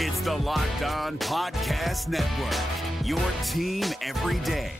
It's the Locked On Podcast Network, your team every day.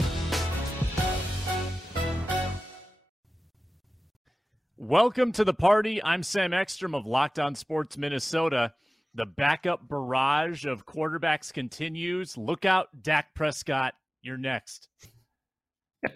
Welcome to the party. I'm Sam Ekstrom of Locked On Sports Minnesota. The backup barrage of quarterbacks continues. Look out, Dak Prescott. You're next.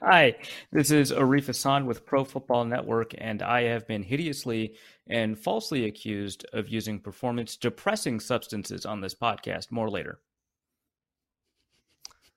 Hi, this is Arif Hasan with Pro Football Network, and I have been hideously and falsely accused of using performance depressing substances on this podcast. More later.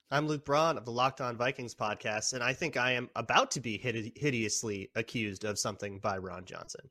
I'm Luke Braun of the Locked On Vikings podcast, and I think I am about to be hideously accused of something by Ron Johnson.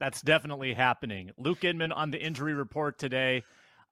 That's definitely happening. Luke Inman on the injury report today.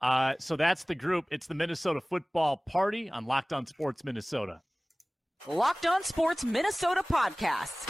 Uh, so that's the group. It's the Minnesota Football Party on Locked On Sports Minnesota. Locked On Sports Minnesota podcast.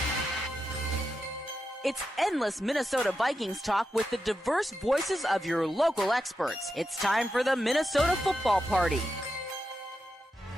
It's endless Minnesota Vikings talk with the diverse voices of your local experts. It's time for the Minnesota Football Party.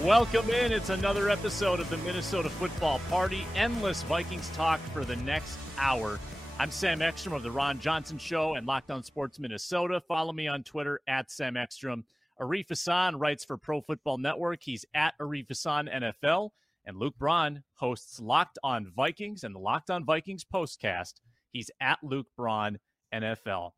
Welcome in. It's another episode of the Minnesota Football Party. Endless Vikings talk for the next hour. I'm Sam Ekstrom of the Ron Johnson Show and Locked On Sports Minnesota. Follow me on Twitter at Sam Ekstrom. Arif Hasan writes for Pro Football Network. He's at Arif Hasan NFL. And Luke Braun hosts Locked On Vikings and the Locked On Vikings postcast. He's at Luke Braun NFL.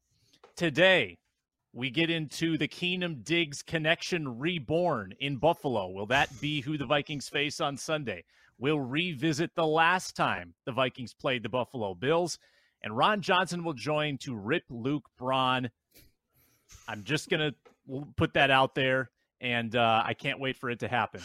Today, we get into the Keenum Diggs connection reborn in Buffalo. Will that be who the Vikings face on Sunday? We'll revisit the last time the Vikings played the Buffalo Bills. And Ron Johnson will join to rip Luke Braun. I'm just going to put that out there, and uh, I can't wait for it to happen.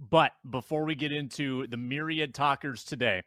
But before we get into the myriad talkers today,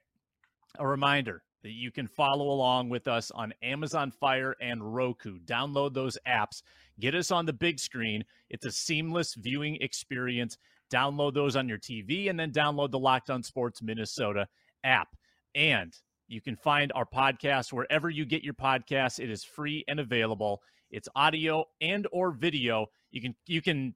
a reminder that you can follow along with us on Amazon Fire and Roku. Download those apps. Get us on the big screen. It's a seamless viewing experience. Download those on your TV and then download the Locked On Sports Minnesota app. And you can find our podcast wherever you get your podcasts. It is free and available. It's audio and or video. You can you can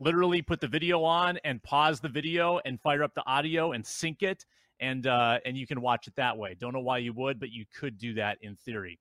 literally put the video on and pause the video and fire up the audio and sync it and uh, and you can watch it that way. Don't know why you would, but you could do that in theory.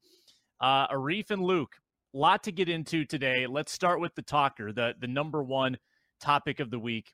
Uh, Arif and Luke, lot to get into today. Let's start with the talker, the the number one topic of the week.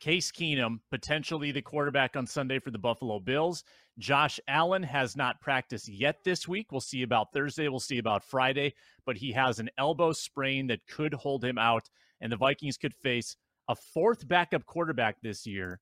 Case Keenum, potentially the quarterback on Sunday for the Buffalo Bills. Josh Allen has not practiced yet this week. We'll see about Thursday. We'll see about Friday, but he has an elbow sprain that could hold him out, and the Vikings could face a fourth backup quarterback this year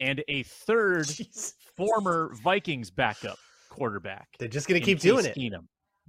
and a third Jeez. former Vikings backup quarterback. They're just going to keep doing it. Keenum.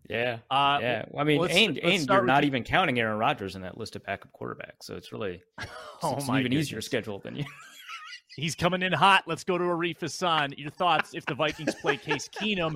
Yeah, uh, yeah. Well, I mean, let's, and, let's and you're not even counting Aaron Rodgers in that list of backup quarterbacks, so it's really oh it's an even goodness. easier schedule than you. He's coming in hot. Let's go to Arif Hasan. Your thoughts if the Vikings play Case Keenum?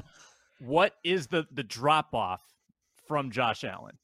What is the the drop off from Josh Allen?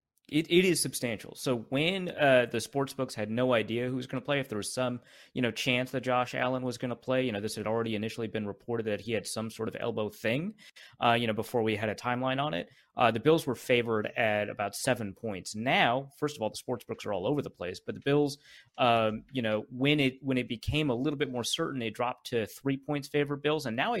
It, it is substantial. So when uh, the sports books had no idea who was going to play, if there was some you know chance that Josh Allen was going to play, you know this had already initially been reported that he had some sort of elbow thing, uh, you know before we had a timeline on it. Uh, the Bills were favored at about seven points. Now, first of all, the sports books are all over the place, but the Bills, um, you know, when it when it became a little bit more certain, they dropped to three points favor Bills, and now I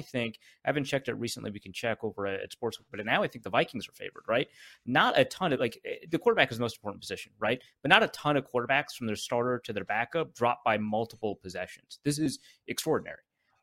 think I haven't checked it recently. We can check over at, at but now I think the Vikings are favored. Right? Not a ton of like eh, the quarterback is the most important position, right? But not a ton of quarterbacks from their starter to their backup drop by multiple possessions. This is extraordinary.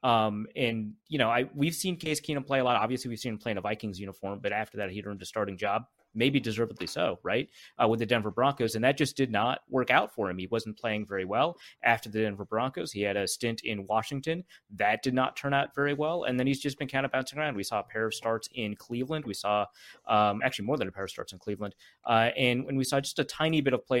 Um, and you know, I we've seen Case Keenum play a lot. Obviously, we've seen him play in a Vikings uniform, but after that, he earned a starting job, maybe deservedly so, right? Uh, with the Denver Broncos, and that just did not work out for him. He wasn't playing very well after the Denver Broncos. He had a stint in Washington that did not turn out very well, and then he's just been kind of bouncing around. We saw a pair of starts in Cleveland. We saw um, actually more than a pair of starts in Cleveland, uh, and when we saw just a tiny bit of play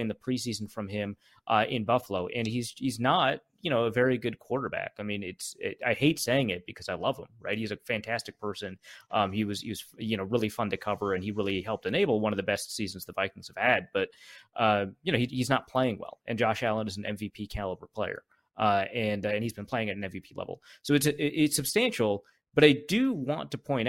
in the preseason from him uh, in Buffalo, and he's he's not you know a very good quarterback. I mean, it's it, I hate saying it because I love him, right? He's a fantastic person. Um, he was he was you know really fun to cover, and he really helped enable one of the best seasons the Vikings have had. But uh, you know he, he's not playing well, and Josh Allen is an MVP caliber player, uh, and uh, and he's been playing at an MVP level, so it's it's substantial. But I do want to point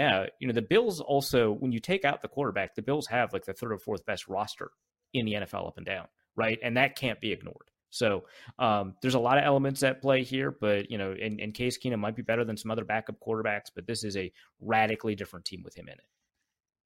out, you know, the Bills also, when you take out the quarterback, the Bills have like the third or fourth best roster in the NFL up and down, right? And that can't be ignored. So um, there's a lot of elements at play here, but you know, in, in Case Keenum might be better than some other backup quarterbacks, but this is a radically different team with him in it.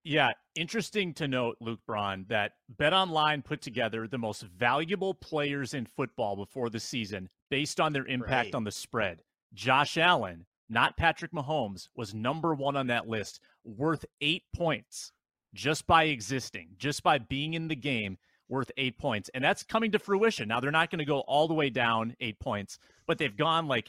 Yeah, interesting to note, Luke Braun, that Bet Online put together the most valuable players in football before the season based on their impact Right. on the spread. Josh Allen, not Patrick Mahomes, was number one on that list, worth eight points just by existing, just by being in the game, worth eight points. And that's coming to fruition. Now, they're not going to go all the way down eight points, but they've gone like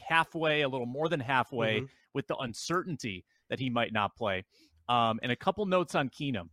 halfway, a little more than halfway Mhm. with the uncertainty that he might not play. Um, and a couple notes on Keenum.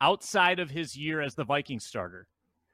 Outside of his year as the Vikings starter,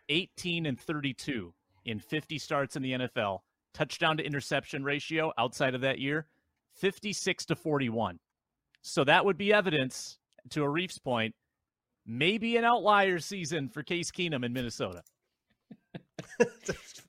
18 and 32 in 50 starts in the NFL, touchdown to interception ratio outside of that year, 56 to 41. So that would be evidence, to Arif's point, maybe an outlier season for Case Keenum in Minnesota.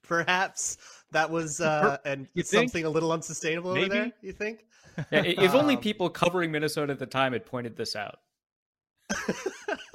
Perhaps that was uh, and You think? something a little unsustainable Maybe? over there. You think? Yeah, i- if only Um, people covering Minnesota at the time had pointed this out.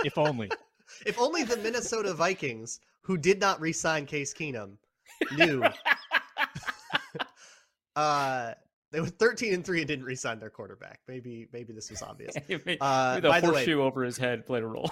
If only. If only the Minnesota Vikings, who did not re-sign Case Keenum, knew. uh, they were thirteen and three and didn't re-sign their quarterback. Maybe, maybe this was obvious. Maybe Uh, the by the way- horseshoe over his head played a role.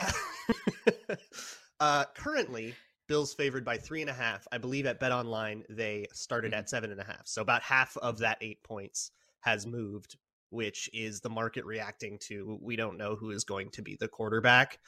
uh, currently, Bills favored by three and a half. I believe at Bet Online they started at seven and a half. So about half of that eight points has moved, which is the market reacting to we don't know who is going to be the quarterback.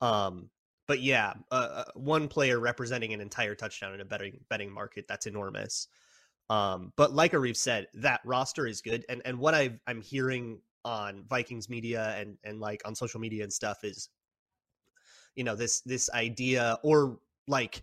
Um, but yeah, uh, uh, one player representing an entire touchdown in a betting betting market that's enormous. Um, but like Arif said, that roster is good, and and what I I'm hearing on Vikings media and and like on social media and stuff is, you know, this this idea or like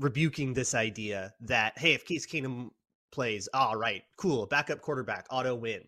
rebuking this idea that hey, if Case Keenum plays, all right, cool, backup quarterback, auto win.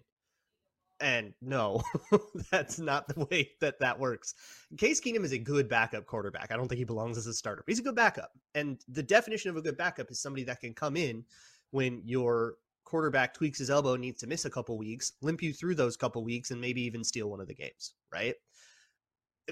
And no, that's not the way that that works. Case Keenum is a good backup quarterback. I don't think he belongs as a starter, but he's a good backup. And the definition of a good backup is somebody that can come in when your quarterback tweaks his elbow, needs to miss a couple weeks, limp you through those couple weeks, and maybe even steal one of the games, right?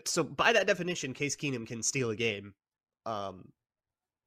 So by that definition, Case Keenum can steal a game. Um,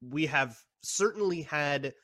we have certainly had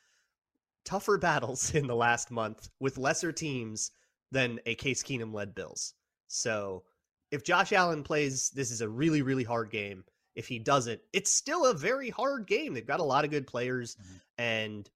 tougher battles in the last month with lesser teams than a Case Keenum led Bills. So if Josh Allen plays, this is a really, really hard game. If he doesn't, it's still a very hard game. They've got a lot of good players. And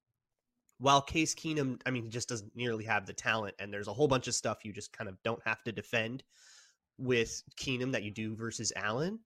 while Case Keenum, I mean, he just doesn't nearly have the talent, and there's a whole bunch of stuff you just kind of don't have to defend with Keenum that you do versus Allen.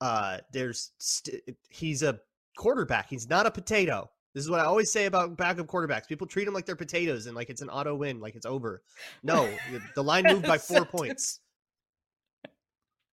Uh, there's st- he's a quarterback. He's not a potato. This is what I always say about backup quarterbacks. People treat them like they're potatoes and like it's an auto win, like it's over. No, the line moved by four points.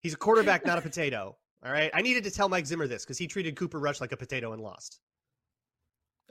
He's a quarterback, not a potato. All right. I needed to tell Mike Zimmer this because he treated Cooper Rush like a potato and lost.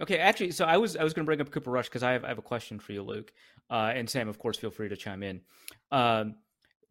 Okay, actually, so I was I was going to bring up Cooper Rush because I have I have a question for you, Luke, uh, and Sam. Of course, feel free to chime in. Um,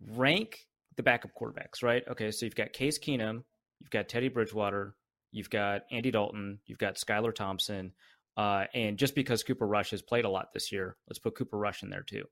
rank the backup quarterbacks, right? Okay, so you've got Case Keenum, you've got Teddy Bridgewater, you've got Andy Dalton, you've got Skylar Thompson, uh, and just because Cooper Rush has played a lot this year, let's put Cooper Rush in there too.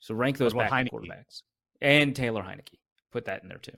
So rank those backup Heinicke? quarterbacks and Taylor Heinicke. Put that in there too.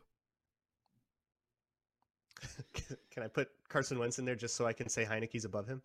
Can I put Carson Wentz in there just so I can say Heinicke's above him?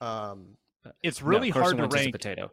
Um, It's really Carson hard to Wentz a rank potato.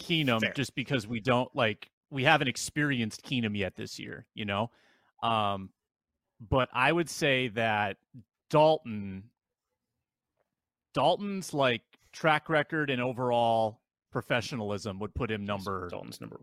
Keenum Fair. just because we don't like we haven't experienced Keenum yet this year, you know. Um, but I would say that Dalton, Dalton's like track record and overall professionalism would put him number Dalton's number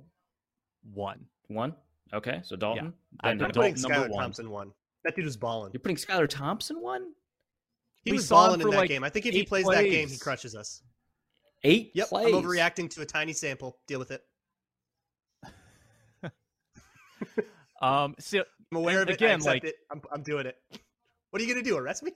one. one. Okay, so Dalton. I'm I'm Dalton putting number Skylar. Thompson one. That dude was balling. You're putting Skylar Thompson one? He We was saw balling in that like, game. I think if he eight plays that game, he plays. crushes us. Eight Yep, plays. I'm overreacting to a tiny sample. Deal with it. Um, so I'm aware And of it. Again, accept like- it. I'm, I'm doing it. What are you gonna do? Arrest me?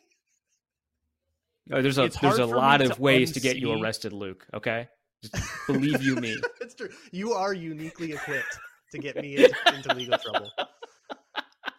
No, there's a It's there's a lot of to ways to get you arrested, Luke. Okay, just believe you me. it's true. You are uniquely equipped to get me into, into legal trouble.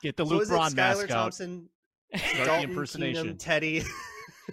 Get the so Luke is Braun Skylar mask out. Thompson, Start the Dalton, impersonation. Keenum, Teddy,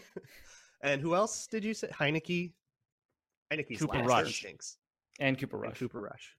and who else did you say? Heinicke. Heinicke's Cooper last. Rush. Stinks. And Cooper And Rush. Cooper Rush.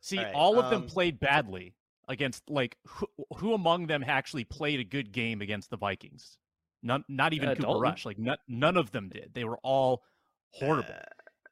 See, All right, all of them um, played badly against like who, who among them actually played a good game against the Vikings? None, not even Uh, Cooper Dalton. Rush. Like none, none of them did. They were all horrible. Uh,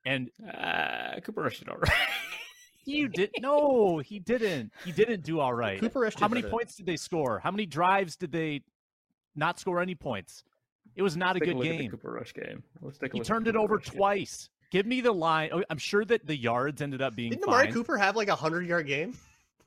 and Uh, Cooper Rush did all right. you did no, he didn't. He didn't do all right. Cooper Rush How many better. points did they score? How many drives did they not score any points? It was not a Let's take good look the game. Cooper Rush game. Let's take a He look turned it over Rush game. twice. Give me the line. oh, I'm sure that the yards ended up being Didn't Amari fine. Cooper have like a hundred yard game?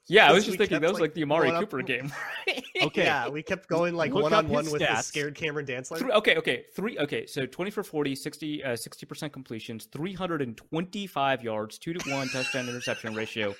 Yeah, I was just thinking that was like, like the Amari going up- Cooper game. Okay. Yeah, we kept going like Look one on one with the scared Cameron Dantzler. Three, okay, okay, three. Okay, so twenty for 40, 60 uh, percent completions, three hundred and twenty-five yards, two to one touchdown interception ratio,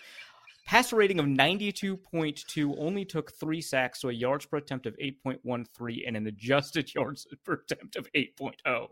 passer rating of ninety-two point two. Only took three sacks, so a yards per attempt of eight point one three, and an adjusted yards per attempt of eight oh.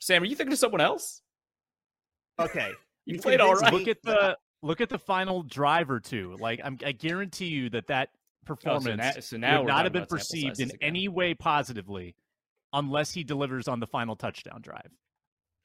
Sam, are you thinking of someone else? Okay, You, You played all right. Look at the look at the final drive or two. Like I'm, I guarantee you that that performance now- so now would not have been perceived in again. any way positively unless he delivers on the final touchdown drive.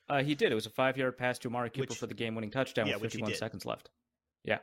Uh, he did. It was a five-yard pass to Amari Cooper for the game-winning touchdown yeah, with 51 seconds left. Yeah.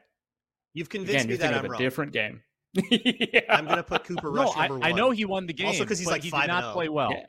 You've convinced Again, me that I'm of a wrong. different game. yeah. I'm gonna put Cooper Rush no, I, number I one. know he won the game. Also 'cause he's, but like, he 5 did not oh. play well. Yeah.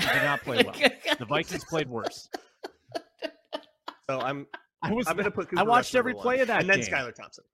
He did not play well. The Vikings played worse. So I'm I was I'm gonna put. Cooper I watched Rush every number play one. of that and then game. Skylar Thompson.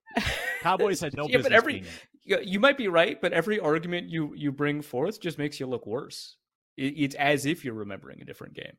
Cowboys had no Yeah, business but every being you, you might be right, but every argument you you bring forth just makes you look worse. It, it's as if you're remembering a different game.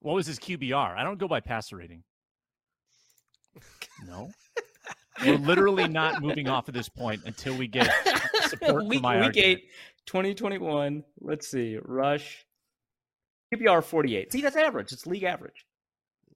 What was his QBR? I don't go by passer rating. No. We're literally not moving off of this point until we get support for week, my week argument. eight, 2021. Let's see. Rush. PPR 48. See, that's average. It's league average.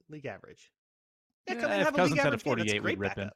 League average. Yeah, Yeah, come and if have a Cousins league had a average game. That's 48, we'd great rip him.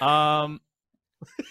backup. Um,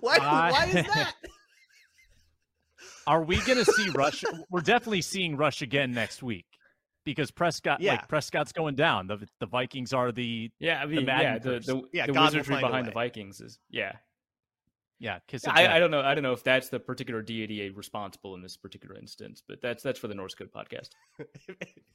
Why? I- why is that? are we going to see Rush? We're definitely seeing Rush again next week because Prescott, Yeah. like Prescott's going down. The the Vikings are the Yeah, I mean, Madden yeah, the, curse. the, Yeah, the God wizardry behind the. Vikings is, yeah. yeah. Kiss I, I don't know. I don't know if that's the particular deity responsible in this particular instance, but that's that's for the Norse Code podcast.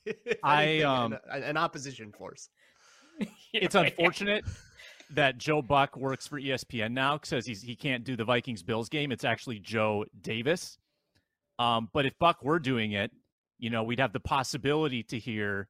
If I, anything, um, an, an opposition force. it's right. unfortunate that Joe Buck works for ESPN now because he's he can't do the Vikings Bills game. It's actually Joe Davis. Um, but if Buck were doing it, you know, we'd have the possibility to hear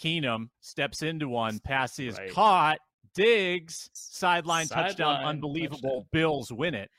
Keenum steps into one, pass is Right. caught, Diggs sideline touchdown, Sideline unbelievable. touchdown. Bills win it.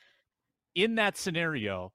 In that scenario,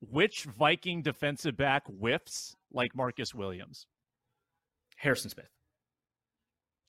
which Viking defensive back whiffs like Marcus Williams? Harrison Smith.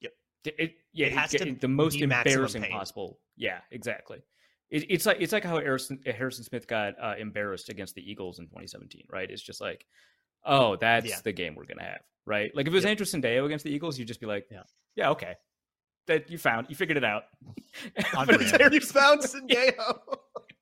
Yep. It, it- yeah, It has it- to it- the most be embarrassing pain. possible. Yeah, exactly. It, it's like it's like how Harrison Harrison Smith got uh, embarrassed against the Eagles in 2017, right? It's just like, oh, that's Yeah. the game we're gonna have, right? Like if it was Yep. Andrew Sendejo against the Eagles, you'd just be like, Yeah. yeah, okay, that you found, you figured it out. On but it's You found Sendejo.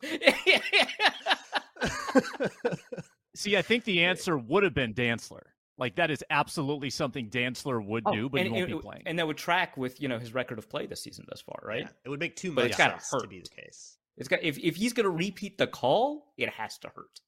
See, I think the answer would have been Dantzler. Like that is absolutely something Dantzler would oh, do, but and, he won't and- be playing. and that would track with you know his record of play this season thus far, right? Yeah, it would make too much it's gotta sense to be the case. It's got if if he's gonna repeat the call, it has to hurt.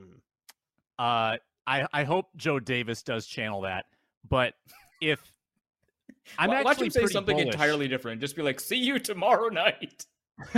Mm. Uh, I I hope Joe Davis does channel that. But if I'm Wa- actually watch him say something bullish. entirely different. Just be like, "See you tomorrow night."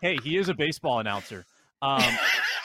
hey, he is a baseball announcer. Um,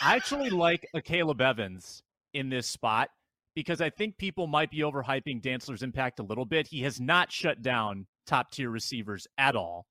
I actually like Akayleb Evans in this spot because I think people might be overhyping Dantzler's impact a little bit. He has not shut down top tier receivers at all.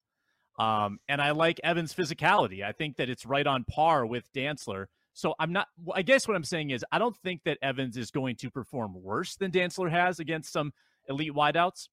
Um, and I like Evans' physicality. I think that it's right on par with Dantzler. So I'm not, I guess what I'm saying is I don't think that Evans is going to perform worse than Dantzler has against some elite wideouts.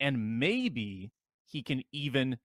And maybe he can even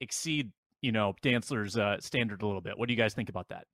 exceed, you know, Dantzler's uh, standard a little bit. What do you guys think about that?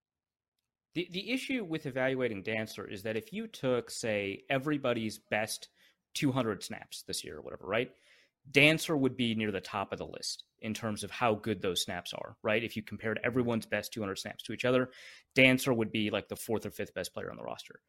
The the issue with evaluating Dantzler is that if you took, say, everybody's best 200 snaps this year or whatever, right? Dantzler would be near the top of the list in terms of how good those snaps are, right? If you compared everyone's best 200 snaps to each other, Dantzler would be like the fourth or fifth best player on the roster.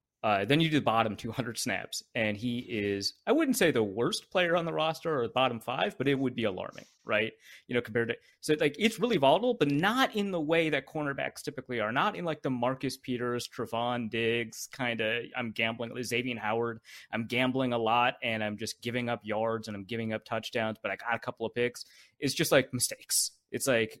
Uh, then you do the bottom 200 snaps, and he is, I wouldn't say the worst player on the roster or the bottom five, but it would be alarming, right? You know, compared to, so like it's really volatile, but not in the way that cornerbacks typically are, not in like the Marcus Peters, Trevon Diggs kind of, I'm gambling, Xavier Howard, I'm gambling a lot and I'm just giving up yards and I'm giving up touchdowns, but I got a couple of picks. It's just like mistakes. It's like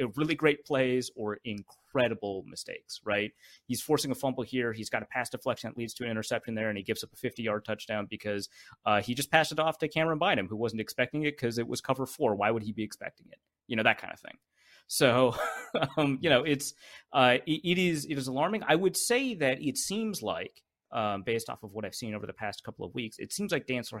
really great plays or incredible mistakes, right? He's forcing a fumble here. He's got a pass deflection that leads to an interception there, and he gives up a 50 yard touchdown because uh, he just passed it off to Camryn Bynum, who wasn't expecting it because it was cover four. Why would he be expecting it? You know, that kind of thing. So, um, you know, it's uh, it, it is it is alarming. I would say that it seems like um, based off of what I've seen over the past couple of weeks. It seems like Dantzler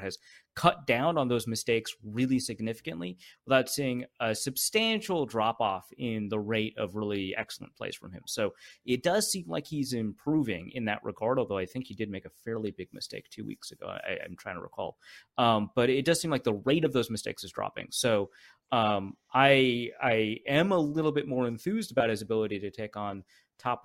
has cut down on those mistakes really significantly without seeing a substantial drop off in the rate of really excellent plays from him. So it does seem like he's improving in that regard, although I think he did make a fairly big mistake two weeks ago. I, am trying to recall. Um, but it does seem like the rate of those mistakes is dropping. So um, I I am a little bit more enthused about his ability to take on top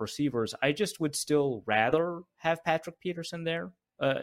receivers. I just would still rather have Patrick Peterson there uh,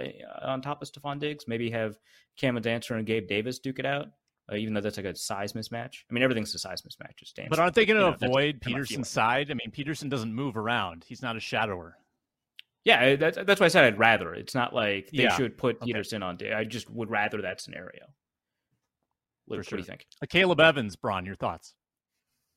on top of Stefon Diggs. Maybe have Cam Dantzler and Gabe Davis duke it out. Uh, even though that's like a size mismatch. I mean, everything's a size mismatch. Just dance. But aren't they going to avoid Peterson's side? I mean, Peterson doesn't move around. He's not a shadower. Yeah, that's that's why I said I'd rather. It's not like they yeah. should put Peterson okay. on. I just would rather that scenario. What, sure. what do you think? Uh, Caleb Evans, Braun, your thoughts?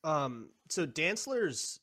Um, so Dantzler's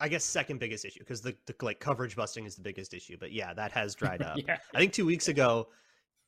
I guess second biggest issue because the, the like coverage busting is the biggest issue. But yeah, that has dried up. yeah. I think two weeks ago,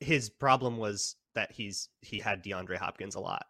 his problem was that he's he had DeAndre Hopkins a lot.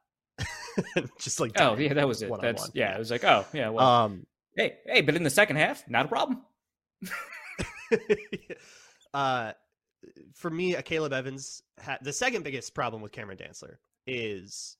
Just like oh yeah, that was it. That's yeah, it was like oh yeah, well um, hey hey, but in the second half, not a problem. uh, for me, Akayleb Evans had the second biggest problem with Cameron Dantzler is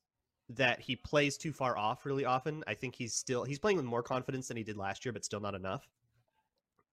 that he plays too far off really often. I think he's still he's playing with more confidence than he did last year, but still not enough.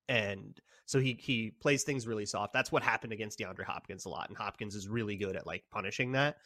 And so he he plays things really soft. That's what happened against DeAndre Hopkins a lot, and Hopkins is really good at like punishing that.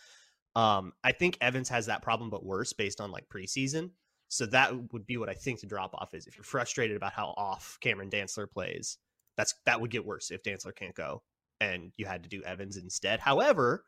Um, I think Evans has that problem, but worse based on like preseason. So that would be what I think the drop off is. If you're frustrated about how off Cameron Dantzler plays, that's that would get worse if Dantzler can't go and you had to do Evans instead. However,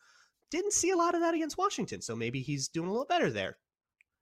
didn't see a lot of that against Washington, so maybe he's doing a little better there.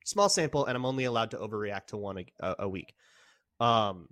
Small sample, and I'm only allowed to overreact to one a, a week. Um,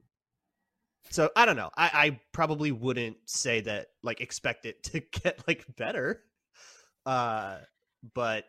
so I don't know. I, I probably wouldn't say that like expect it to get like better. Uh, but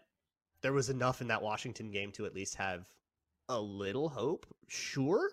there was enough in that Washington game to at least have a little hope. Sure,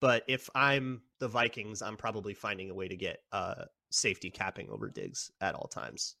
but if I'm the Vikings, I'm probably finding a way to get uh safety capping over Diggs at all times.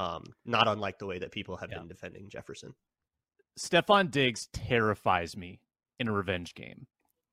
Um, not unlike the way that people have yeah. been defending Jefferson. Stefon Diggs terrifies me in a revenge game.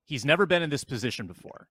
He's never been in this position before.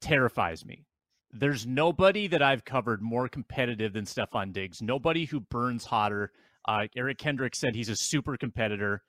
Terrifies me. There's nobody that I've covered more competitive than Stefon Diggs. Nobody who burns hotter. Uh, Eric Kendrick said he's a super competitor.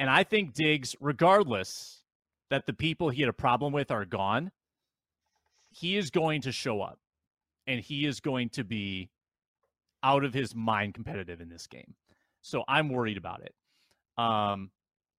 And I think Diggs, regardless that the people he had a problem with are gone, he is going to show up and he is going to be out of his mind competitive in this game. So I'm worried about it. Um,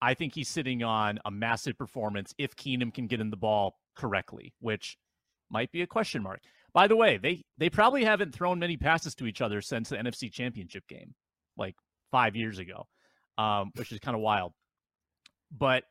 I think he's sitting on a massive performance if Keenum can get in the ball correctly, which might be a question mark. By the way, they they probably haven't thrown many passes to each other since the NFC Championship game, like five years ago, um, which is kind of wild. But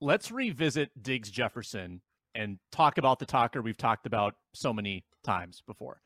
let's revisit Diggs Jefferson and talk about the talker we've talked about so many times before.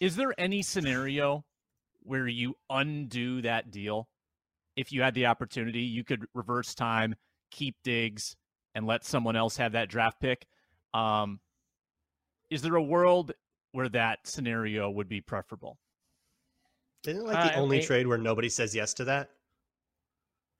Is there any scenario where you undo that deal? If you had the opportunity, you could reverse time, keep Diggs, and let someone else have that draft pick. Um, is there a world where that scenario would be preferable? Isn't it like the uh, only trade where nobody says yes to that?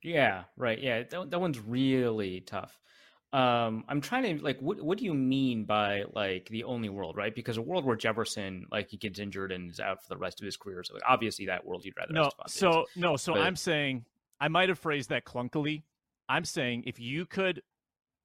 Yeah, right. Yeah, that, that one's really tough um i'm trying to like what what do you mean by like the only world right? Because a world where jefferson like he gets injured and is out for the rest of his career so like, obviously that world you'd rather no so no so but, i'm saying i might have phrased that clunkily. I'm saying if you could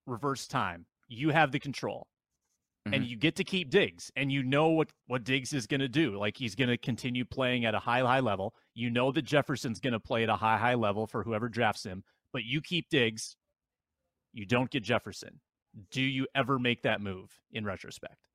reverse time you have the control. Mm-hmm. and you get to keep diggs and you know what what diggs is going to do. Like he's going to continue playing at a high high level. You know that Jefferson's going to play at a high, high level for whoever drafts him, but you keep Diggs. You don't get Jefferson. Do you ever make that move in retrospect?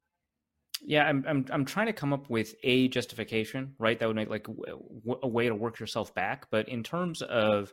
Yeah, I'm I'm I'm trying to come up with a justification, right? That would make like a way to work yourself back. But in terms of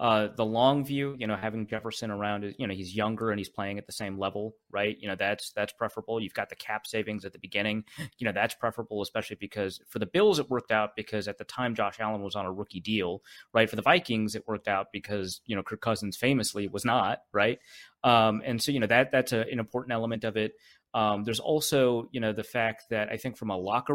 uh, the long view, you know, having Jefferson around, you know, he's younger and he's playing at the same level, right? You know, that's that's preferable. You've got the cap savings at the beginning, you know, that's preferable, especially because for the Bills it worked out because at the time Josh Allen was on a rookie deal, right? For the Vikings it worked out because you know Kirk Cousins famously was not, right? Um, and so you know that that's a, an important element of it. Um, there's also, you know, the fact that I think from a locker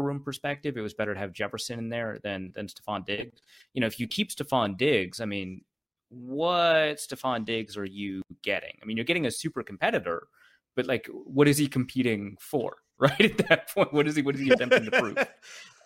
room perspective, it was better to have Jefferson in there than than Stefon Diggs. You know, if you keep Stefon Diggs, I mean, what Stefon Diggs are you getting? I mean, you're getting a super competitor, but like, what is he competing for? Right at that point, what is he? What is he attempting to prove?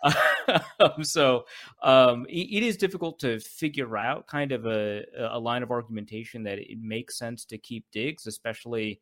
um, so um, it, it is difficult to figure out kind of a, a line of argumentation that it makes sense to keep Diggs, especially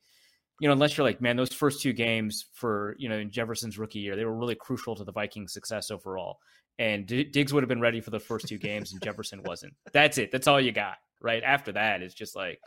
you know, unless you're like, man, those first two games for, you know, in Jefferson's rookie year, they were really crucial to the Vikings' success overall. And D- Diggs would have been ready for the first two games, and Jefferson wasn't. That's it. That's all you got right after that it's just like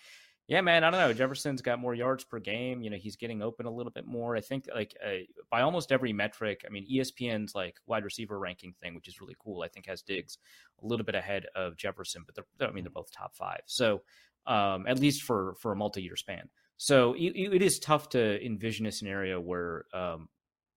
yeah man i don't know jefferson's got more yards per game you know he's getting open a little bit more. I think like uh, by almost every metric i mean espn's like wide receiver ranking thing which is really cool i think has diggs a little bit ahead of jefferson but they're, i mean they're both top five. So um, at least for for a multi-year span. So it, it is tough to envision a scenario where um,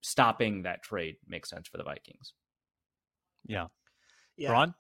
stopping that trade makes sense for the vikings. Yeah. Yeah. Ron?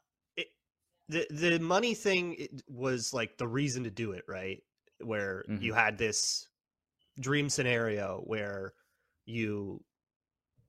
The the money thing was like the reason to do it, right? Where mm-hmm. you had this dream scenario where you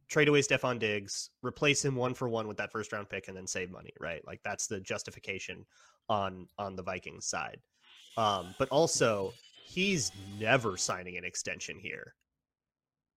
trade away Stefon Diggs, replace him one for one with that first round pick, and then save money, right? Like that's the justification on on the Vikings side. Um, but also he's never signing an extension here.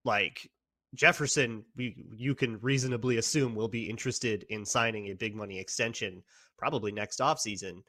Like Jefferson, we you can reasonably assume will be interested in signing a big money extension probably next offseason.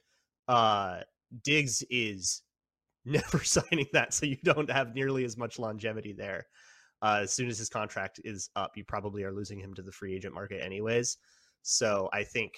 Uh Diggs is never signing that, so you don't have nearly as much longevity there. Uh, as soon as his contract is up, you probably are losing him to the free agent market anyways. So I think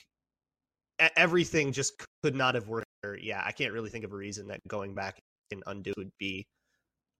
everything just could not have worked. Yeah, I can't really think of a reason that going back and undo would be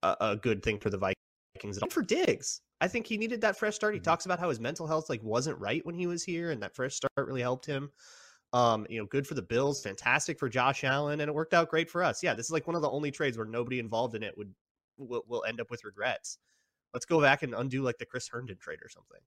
a, a good thing for the Vikings and for Diggs. I think he needed that fresh start. He mm-hmm. talks about how his mental health like wasn't right when he was here, and that fresh start really helped him. Um, you know, good for the Bills, fantastic for Josh Allen, and it worked out great for us. Yeah, this is like one of the only trades where nobody involved in it would will, will end up with regrets. Let's go back and undo like the Chris Herndon trade or something.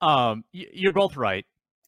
Um, you're both right.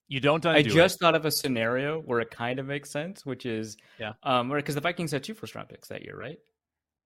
You don't undo I just it. thought of a scenario where it kind of makes sense, which is yeah, um, because the Vikings had two first round picks that year, right?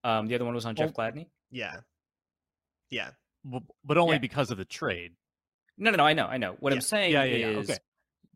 Um, the other one was on Jeff Gladney. Yeah, yeah, but only yeah. because of the trade. No, no, no. I know, I know. What yeah. I'm saying yeah, is, okay.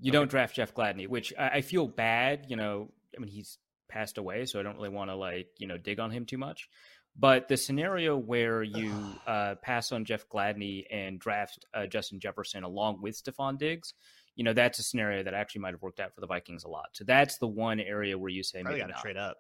You okay. don't draft Jeff Gladney, which I, I, feel bad. You know, I mean, he's passed away, so I don't really want to like you know dig on him too much. But the scenario where you uh, pass on Jeff Gladney and draft uh, Justin Jefferson along with Stefon Diggs, you know that's a scenario that actually might have worked out for the Vikings a lot. So that's the one area where you say Probably maybe got to trade up.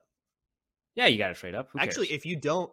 Yeah, you got to trade up. Who Actually, cares? if you don't,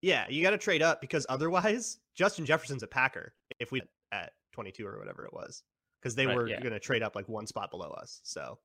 yeah, you got to trade up because otherwise, Justin Jefferson's a Packer. If we at 22 or whatever it was, because they right, were yeah. going to trade up like one spot below us. So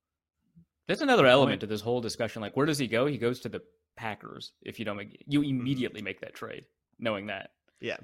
there's another element to this whole discussion. Like, where does he go? He goes to the Packers. If you don't make, you mm-hmm. immediately make that trade, knowing that. Yeah.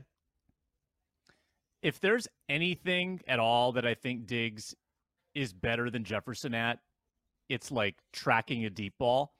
If there's anything at all that I think Diggs is better than Jefferson at, it's like tracking a deep ball.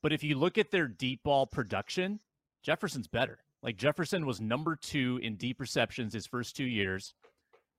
But if you look at their deep ball production, Jefferson's better. Like Jefferson was number two in deep receptions his first two years.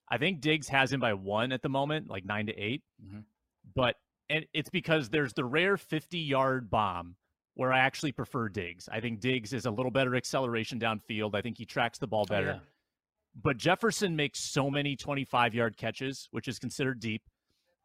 I think Diggs has him by one at the moment, like nine to 8 mm-hmm. But and it's because there's the rare 50 yard bomb where I actually prefer Diggs. I think Diggs is a little better acceleration downfield. I think he tracks the ball better. Oh, yeah. But Jefferson makes so many 25 yard catches, which is considered deep,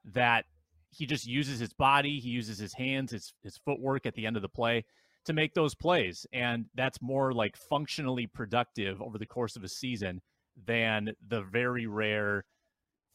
that he just uses his body, he uses his hands, his his footwork at the end of the play to make those plays. And that's more like functionally productive over the course of a season than the very rare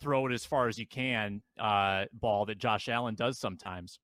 throw it as far as you can uh, ball that Josh Allen does sometimes.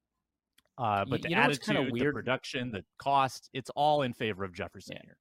Uh, but you, the know attitude, weird? the production, the cost, it's all in favor of Jefferson yeah. here.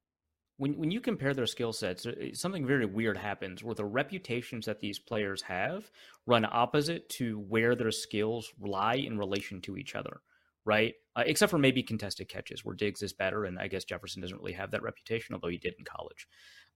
when when you compare their skill sets, uh, something very weird happens where the reputations that these players have run opposite to where their skills lie in relation to each other, right? Uh, except for maybe contested catches, where Diggs is better, and I guess Jefferson doesn't really have that reputation, although he did in college.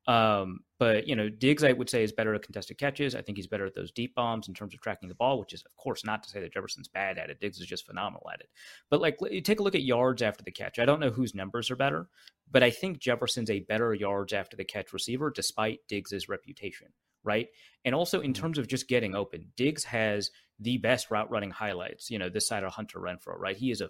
Um, but you know, Diggs, I would say, is better at contested catches. I think he's better at those deep bombs in terms of tracking the ball, which is, of course, not to say that Jefferson's bad at it. Diggs is just phenomenal at it. But like, you take a look at yards after the catch. I don't know whose numbers are better, but I think Jefferson's a better yards after the catch receiver, despite Diggs's reputation, right? And also in mm-hmm. terms of just getting open, Diggs has the best route running highlights. You know, this side of Hunter Renfrow, right? He is a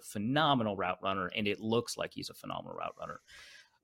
phenomenal route runner, and it looks like he's a phenomenal route runner.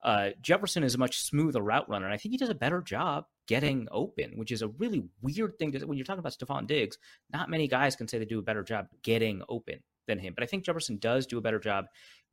Uh, Jefferson is a much smoother route runner, and I think he does a better job getting open, which is a really weird thing to when you're talking about Stefon Diggs. Not many guys can say they do a better job getting open than him, but I think Jefferson does do a better job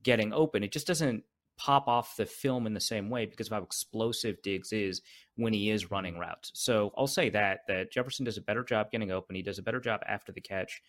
getting open. It just doesn't pop off the film in the same way because of how explosive Diggs is when he is running routes. So I'll say that that Jefferson does a better job getting open. He does a better job after the catch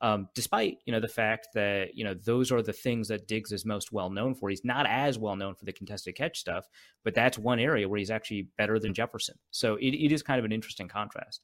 um, despite you know the fact that you know those are the things that Diggs is most well known for. He's not as well known for the contested catch stuff, but that's one area where he's actually better than Jefferson. So it, it is kind of an interesting contrast.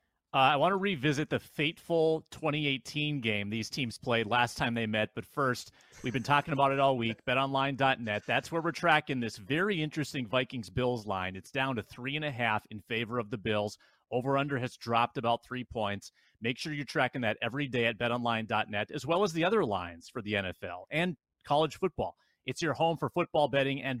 Uh, I want to revisit the fateful 2018 game these teams played last time they met. But first, we've been talking about it all week. BetOnline.net. That's where we're tracking this very interesting Vikings Bills line. It's down to three and a half in favor of the Bills. Over under has dropped about three points. Make sure you're tracking that every day at betonline.net, as well as the other lines for the NFL and college football. It's your home for football betting and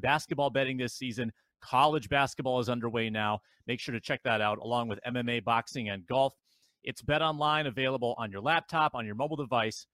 basketball betting this season. College basketball is underway now. Make sure to check that out along with MMA, boxing, and golf. It's BetOnline available on your laptop, on your mobile device,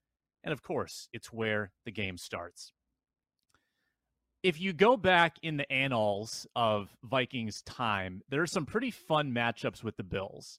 and of course, it's where the game starts if you go back in the annals of Vikings time, there are some pretty fun matchups with the Bills.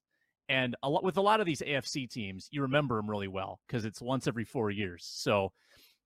And a lot, with a lot of these AFC teams, you remember them really well because it's once every four years. So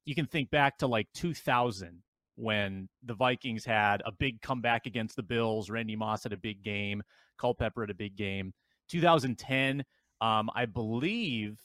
you can think back to like 2000 when the Vikings had a big comeback against the Bills. Randy Moss had a big game. Culpepper had a big game. 2010, um, I believe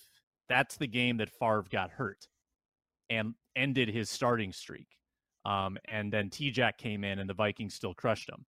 that's the game that Favre got hurt and ended his starting streak. Um, and then T Jack came in and the Vikings still crushed him.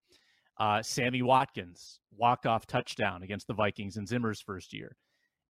Uh, Sammy Watkins, walk off touchdown against the Vikings in Zimmer's first year.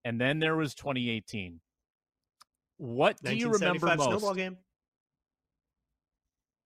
And then there was 2018. What do you remember most? Snowball game.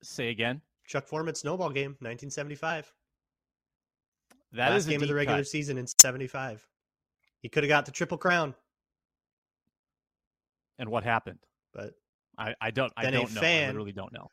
Say again. Chuck Foreman snowball game, 1975. That Last is game of the regular cut. season in 75. He could have got the triple crown. And what happened? But I, I don't I don't know. Fan, I really don't know.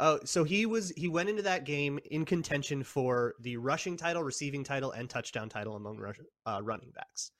Oh, so he was he went into that game in contention for the rushing title, receiving title, and touchdown title among rush, uh, running backs.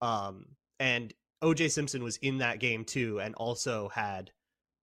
Um, and OJ Simpson was in that game too, and also had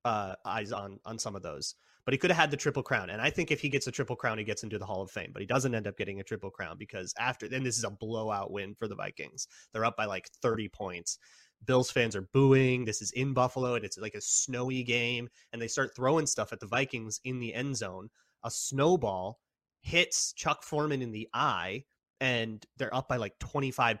uh, eyes on on some of those. But he could have had the triple crown, and I think if he gets a triple crown, he gets into the Hall of Fame. But he doesn't end up getting a triple crown because after then, this is a blowout win for the Vikings. They're up by like thirty points. Bills fans are booing. This is in Buffalo and it's like a snowy game. And they start throwing stuff at the Vikings in the end zone. A snowball hits Chuck Foreman in the eye and they're up by like 25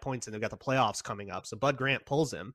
points and they've got the playoffs coming up. So Bud Grant pulls him.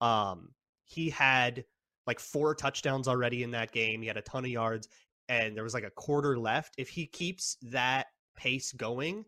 Um, he had like four touchdowns already in that game. He had a ton of yards and there was like a quarter left. If he keeps that pace going,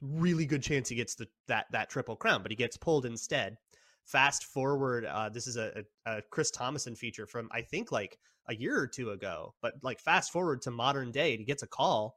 really good chance he gets the that that triple crown, but he gets pulled instead fast forward uh, this is a, a, chris Tomasson feature from i think like a year or two ago but like fast forward to modern day he gets a call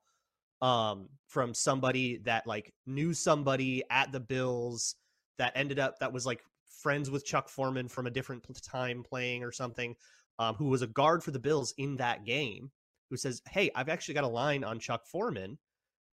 um, from somebody that like knew somebody at the bills that ended up that was like friends with chuck foreman from a different time playing or something um, who was a guard for the bills in that game who says hey i've actually got a line on chuck foreman.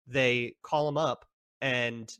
They call him up and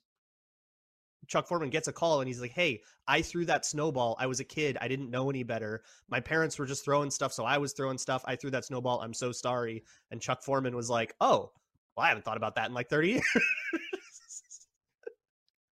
Chuck Foreman gets a call and he's like, "Hey, I threw that snowball. I was a kid. I didn't know any better. My parents were just throwing stuff, so I was throwing stuff. I threw that snowball. I'm so sorry." And Chuck Foreman was like, "Oh, well, I haven't thought about that in like 30 years."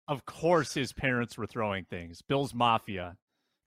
of course, his parents were throwing things. Bill's Mafia,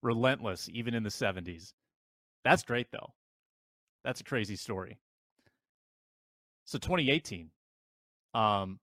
relentless, even in the 70s. That's great, though. That's a crazy story. So 2018, um,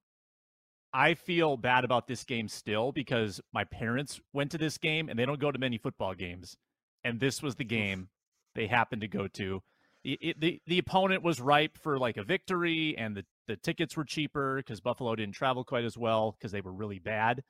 I feel bad about this game still because my parents went to this game and they don't go to many football games. And this was the game they happened to go to. the the the opponent was ripe for like a victory, and the the tickets were cheaper because Buffalo didn't travel quite as well because they were really bad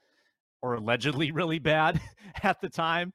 or allegedly really bad at the time.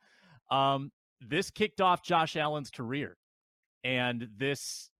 Um, this kicked off Josh Allen's career, and this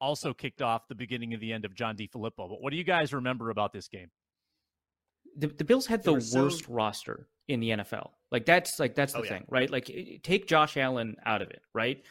also kicked off the beginning of the end of John DeFilippo. But what do you guys remember about this game? The, the Bills had the They worst so- roster in the NFL. Like that's like that's the Oh, yeah. thing, right? Like take Josh Allen out of it, right?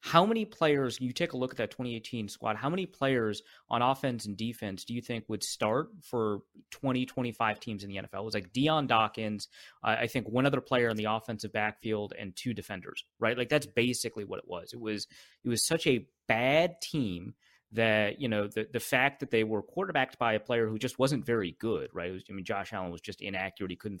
How many players, you take a look at that 2018 squad, how many players on offense and defense do you think would start for 20, 25 teams in the NFL? It was like Dion Dawkins, uh, I think one other player in the offensive backfield, and two defenders, right? Like that's basically what it was. It was it was such a bad team that you know the the fact that they were quarterbacked by a player who just wasn't very good, right? Was, I mean, Josh Allen was just inaccurate. He couldn't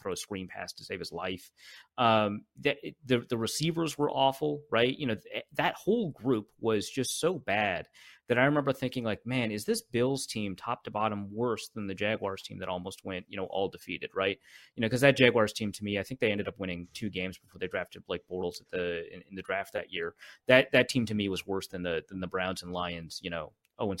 throw a screen pass to save his life. Um, that the the receivers were awful, right? You know th- that whole group was just so bad that I remember thinking, like, man, is this Bills team top to bottom worse than the Jaguars team that almost went, you know, all defeated, right? You know, because that Jaguars team to me, I think they ended up winning two games before they drafted Blake Bortles at the in, in the draft that year. That that team to me was worse than the than the Browns and Lions, you know, 0 and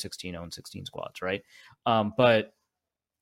16, 0 and 16 squads, right? Um, but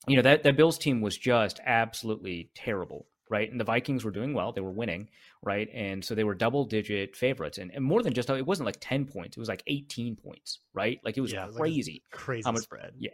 you know that that Bills team was just absolutely terrible, right? And the Vikings were doing well; they were winning, right? And so they were double digit favorites, and, and more than just it wasn't like ten points; it was like eighteen points, right? Like it was Yeah, was like crazy. Crazy spread. yeah.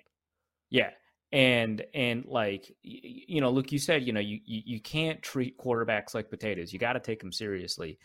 Yeah. And and like you know, look you said you know you you, you can't treat quarterbacks like potatoes. You got to take them seriously.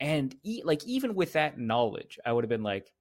And e- like even with that knowledge, I would have been like,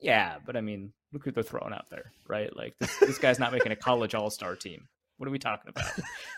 yeah, but I mean, look who they're throwing out there, right? Like this this guy's not making a college all star team. What are we talking about?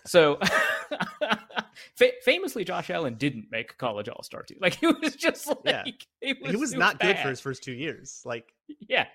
So, fa- famously, Josh Allen didn't make a college all star team. Like he was just like Yeah. it was, he was not good for his first two years. Like Yeah,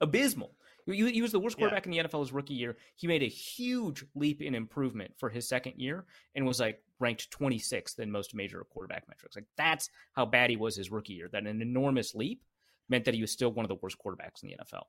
abysmal. He, he was the worst Yeah. quarterback in the NFL his rookie year. He made a huge leap in improvement for his second year and was like ranked 26th in most major quarterback metrics. Like that's how bad he was his rookie year. That an enormous leap meant that he was still one of the worst quarterbacks in the NFL.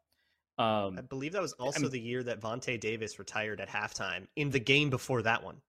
I Um, believe that was also mean- the year that Vontae Davis retired at halftime in the game before that one.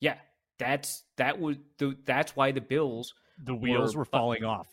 yeah, that's that was the, that's why the Bills The wheels Or- were falling off.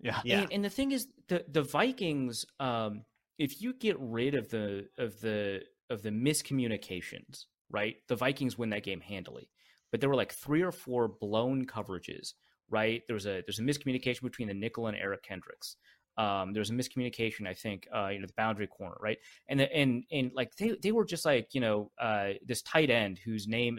Yeah. Yeah. And, and the thing is, the the Vikings, um, if you get rid of the of the of the miscommunications, right? The Vikings win that game handily. But there were like three or four blown coverages, right? There was a there's a miscommunication between the nickel and Eric Kendricks. Um, there was a miscommunication, I think, uh, you know, the boundary corner, right? And the, and and like they they were just like you know uh, this tight end whose name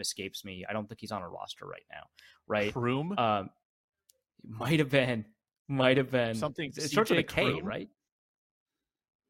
escapes me. I don't think he's on a roster right now, right? Croom? Um, might have been, might have been Something- It starts with a CJ K, Croom? right?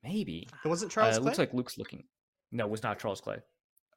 Maybe. It wasn't Uh, Charles it looks like Luke's looking. No, it was not Charles Clay.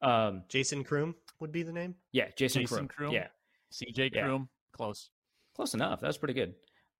Um, Jason Croom would be the name. yeah, Jason, Jason Croom. Croom? Yeah, CJ yeah. Croom? Close. Close enough. That was pretty good.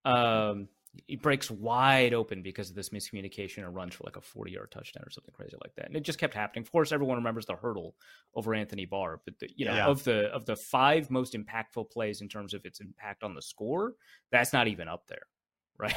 Um, he breaks wide open because of this miscommunication and runs for like a 40 yard touchdown or something crazy like that. And it just kept happening. Of course, everyone remembers the hurdle over Anthony Barr, but the, you know, Yeah. of the of the five most impactful plays in terms of its impact on the score, that's not even up there, right?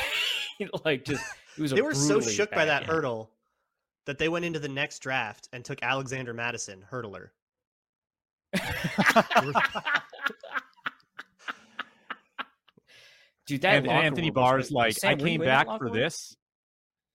like just it was. A They were so shook by that hurdle that they went into the next draft and took Alexander Mattison, hurdler. Dude, that and locker Anthony room was Barr's like, Sam, I came back for room? this.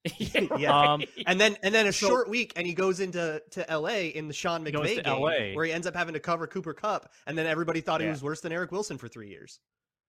yeah, Yeah. Um, And then and then a So- short week and he goes into to LA in the Sean He goes McVay game LA. where he ends up having to cover Cooper Kupp and then everybody thought he was worse than Eric Wilson for 3 years.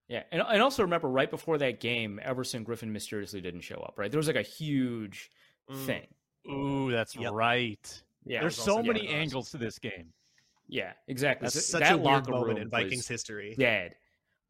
Yeah, and, and also remember right before that game, Everson Griffen mysteriously didn't show up. Right, there was like a huge Mm. thing. Ooh, that's Yep. right. Yeah, There's so also many pretty angles to this game. yeah, exactly. That's Th- such that a weird moment room in Vikings history. Dead.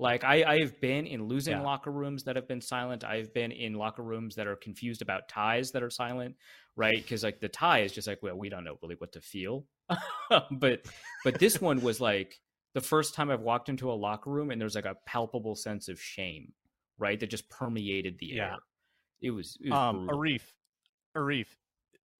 Like I, I have been in losing Yeah. locker rooms that have been silent. I've been in locker rooms that are confused about ties that are silent, right? Because like the tie is just like, well, we don't know really what to feel. but but this one was like the first time I've walked into a locker room and there's like a palpable sense of shame, right? That just permeated the Yeah. air. It was, it was Um. Arif, Arif,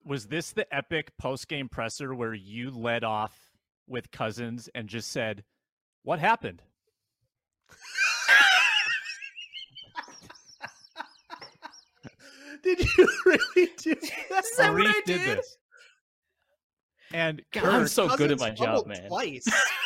was this the epic post game presser where you led off with Cousins and just said, "What happened?" Did you really do that? that what Arif I did did? this, and God, I'm Kurt, so good at my job, man. Twice.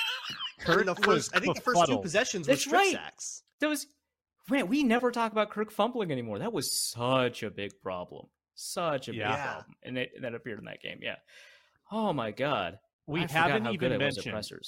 Kurt In the was first, I think the first two possessions were That's strip right. sacks. That was Man, we never talk about Kirk fumbling anymore. That was such a big problem. Such a big problem. And it, that appeared in that game. Yeah. Oh my god. We I haven't even good it was at mentioned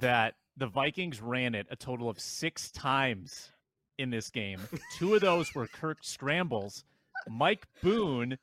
that the Vikings ran it a total of six times in this game. Two of those were Kirk scrambles. Mike Boone,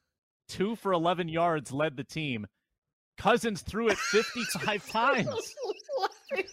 two for 11 yards, led the team. Cousins threw it 55 times.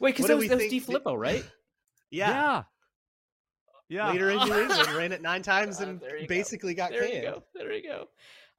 Wait, because What that was, that was D the- Flippo, right? Yeah. Yeah. Yeah. Later in New England, ran it nine times and there you go. basically got there canned. you go. There you go.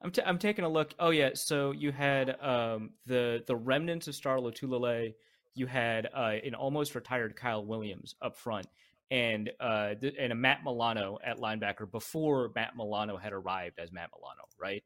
I'm, t- I'm taking a look. Oh yeah, so you had um, the the remnants of Star Lotulelei. You had uh, an almost retired Kyle Williams up front, and uh, and a Matt Milano at linebacker before Matt Milano had arrived as Matt Milano, right?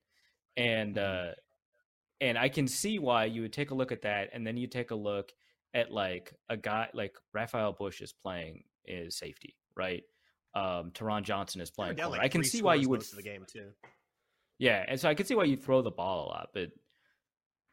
And uh, and I can see why you would take a look at that, and then you take a look at like a guy like Rafael Bush is playing is safety, right? Um, Taron Johnson is playing. down like I can see why you would most of the game too. yeah, and so I can see why you throw the ball a lot, but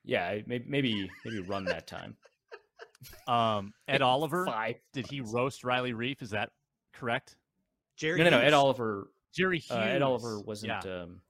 yeah, maybe maybe maybe run that time. Um, Ed Oliver, Five. did he roast Riley Reiff? Is that correct? Jerry No, no, no. Ed Oliver. Jerry Hughes. Uh, Ed Oliver wasn't. Yeah. Um,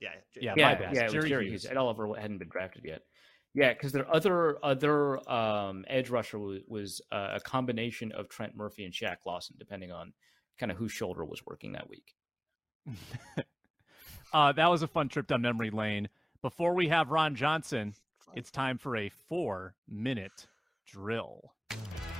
Yeah, Yeah, yeah, my bad. yeah, it was Jerry Jerry Hughes. Hughes. Ed Oliver hadn't been drafted yet. Yeah, because their other other um, edge rusher was, was uh, a combination of Trent Murphy and Shaq Lawson, depending on kind of whose shoulder was working that week. Uh, that was a fun trip down memory lane. Before we have Ron Johnson, it's time for a four minute drill.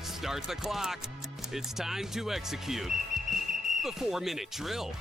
Start the clock. It's time to execute. The four minute drill.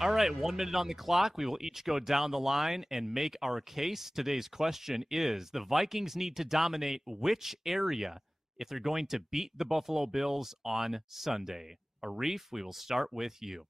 All right, one minute on the clock. We will each go down the line and make our case. Today's question is The Vikings need to dominate which area if they're going to beat the Buffalo Bills on Sunday? Arif, we will start with you.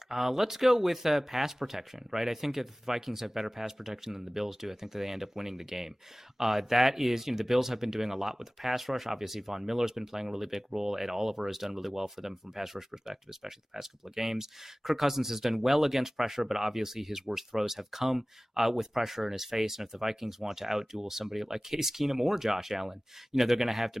Uh, let's go with uh, pass protection, right? I think if the Vikings have better pass protection than the Bills do, I think that they end up winning the game. Uh, that is, you know, the Bills have been doing a lot with the pass rush. Obviously, Von Miller's been playing a really big role. Ed Oliver has done really well for them from pass rush perspective, especially the past couple of games. Kirk Cousins has done well against pressure, but obviously his worst throws have come uh, with pressure in his face. And if the Vikings want to outduel somebody like Case Keenum or Josh Allen, you know, they're going to have to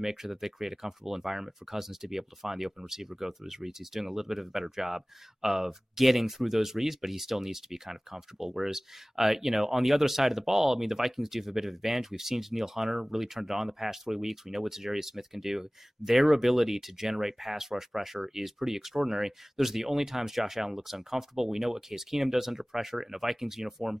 make sure that they create a comfortable environment for Cousins to be able to find the open receiver, go through his reads. He's doing a little bit of a better job of getting through those reads, but he still needs to be kind of comfortable. Whereas, uh, you know, on the other side of the ball, I mean, the Vikings do have a bit of advantage. We've seen Neil Hunter really turned it on the past three weeks. We know what Za'Darius Smith can do. Their ability to generate pass rush pressure is pretty extraordinary. Those are the only times Josh Allen looks uncomfortable. We know what Case Keenum does under pressure in a Vikings uniform.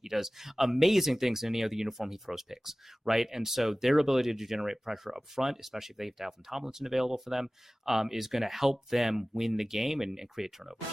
He does amazing things in any other uniform. He throws picks, right? And so their ability to generate pressure up front, especially if they have Dalvin Tomlinson available for them, um, is going to help them win the game and, and create turnovers.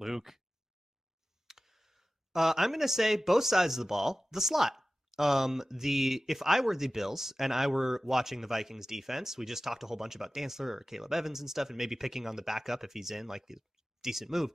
Luke. Uh, I'm going to say both sides of the ball, the slot. Um, the if I were the Bills and I were watching the Vikings defense, we just talked a whole bunch about Dantzler or Akayleb Evans and stuff, and maybe picking on the backup if he's in, like the decent move.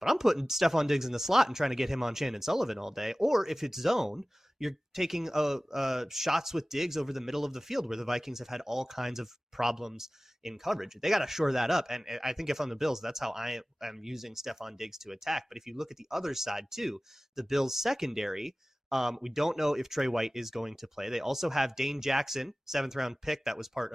But I'm putting Stefon Diggs in the slot and trying to get him on Chandon Sullivan all day. Or if it's zone, you're taking uh, uh, shots with Diggs over the middle of the field, where the Vikings have had all kinds of problems in coverage. They got to shore that up. And I think if I'm the Bills, that's how I am using Stefon Diggs to attack. But if you look at the other side too, the Bills secondary, um, we don't know if Trey White is going to play. They also have Dane Jackson, seventh round pick that was part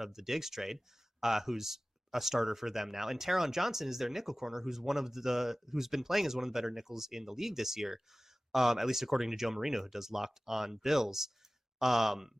of the Diggs trade, uh, who's a starter for them now. And Taron Johnson is their nickel corner, who's one of the who's been playing as one of the better nickels in the league this year, um, at least according to Joe Marino, who does Locked on Bills. Um,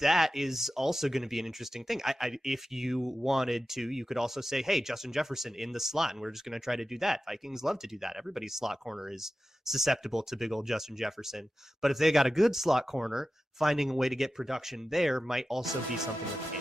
that is also going to be an interesting thing. I, I, if you wanted to, you could also say, "Hey, Justin Jefferson in the slot," and we're just going to try to do that. Vikings love to do that. Everybody's slot corner is susceptible to big old Justin Jefferson. But if they got a good slot corner, finding a way to get production there might also be something that they.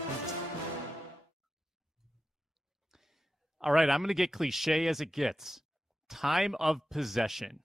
All right, I'm going to get cliche as it gets. Time of possession.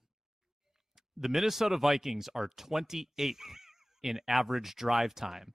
The Minnesota Vikings are 28th in average drive time.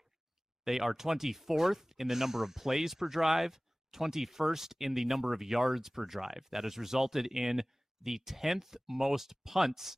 They are 24th in the number of plays per drive, 21st in the number of yards per drive. That has resulted in the 10th most punts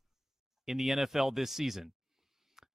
in the NFL this season.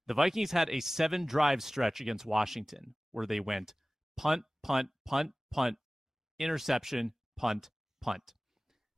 The Vikings had a seven drive stretch against Washington where they went punt, punt, punt, punt, interception, punt, punt.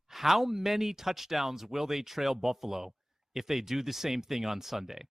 How many touchdowns will they trail Buffalo if they do the same thing on Sunday.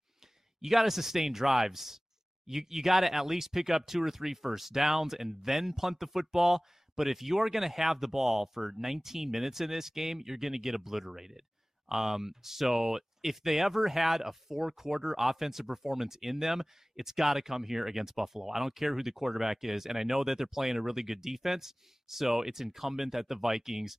You got to sustain drives. You you got to at least pick up two or three first downs and then punt the football. But if you are going to have the ball for 19 minutes in this game, you're going to get obliterated. Um, so if they ever had a four quarter offensive performance in them, it's got to come here against Buffalo. I don't care who the quarterback is. And I know that they're playing a really good defense. So it's incumbent that the Vikings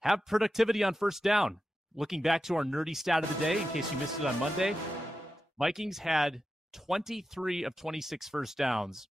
have productivity on first down. Looking back to our nerdy stat of the day, in case you missed it on Monday, Vikings had 23 of 26 first downs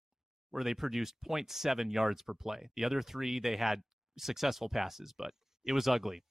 where they produced 0.7 yards per play. The other three, they had successful passes, but it was ugly.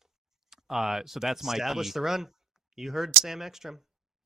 Uh, so that's my establish key. the run. You heard Sam Ekstrom.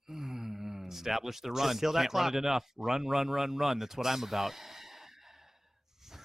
Hmm. Establish the run. kill that Can't run it enough. Run, run, run, run. That's what I'm about.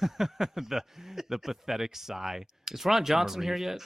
the the pathetic sigh. Is Ron Johnson here yet?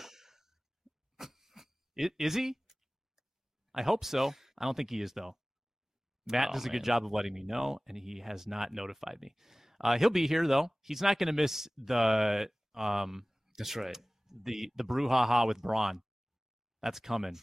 I- Is he? I hope so. I don't think he is though. Matt Oh, does a good job of letting me know, and he has not notified me. Uh, he'll be here though. He's not going to miss the um That's right. the the brouhaha with Braun. That's coming.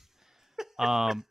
Um,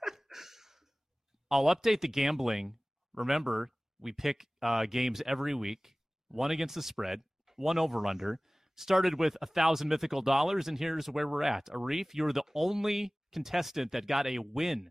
I'll update the gambling. Remember, we pick uh, games every week. One against the spread, one over under. Started with a thousand mythical dollars, and here's where we're at. Arif, you're the only contestant that got a win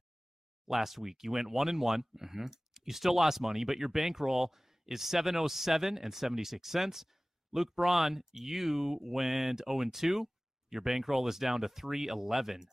last week. You went one and one. hmm You still lost money, but your bankroll is 707 and 76 cents. Luke Braun, you went 0 and 2. Your bankroll is down to 311.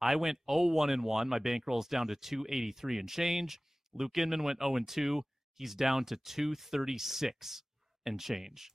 I went 0 1 and 1. My bankroll is down to 283 and change. Luke Inman went 0 and 2. He's down to 236 and change.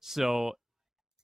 So,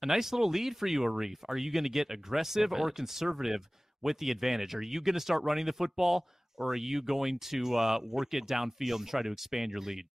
a nice little lead for you, Arif. Are you going to get aggressive or conservative with the advantage? Are you going to start running the football or are you going to uh, work it downfield and try to expand your lead?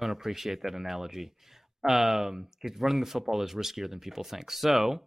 I don't appreciate that analogy. Um, 'cause running the football is riskier than people think. So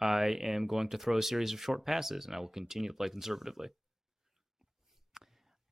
I am going to throw a series of short passes, and I will continue to play conservatively.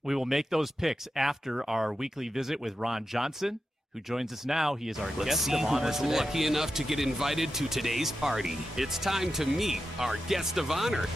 We will make those picks after our weekly visit with Ron Johnson, who joins us now. He is our Let's guest see of honor who's today. lucky enough to get invited to today's party. It's time to meet our guest of honor.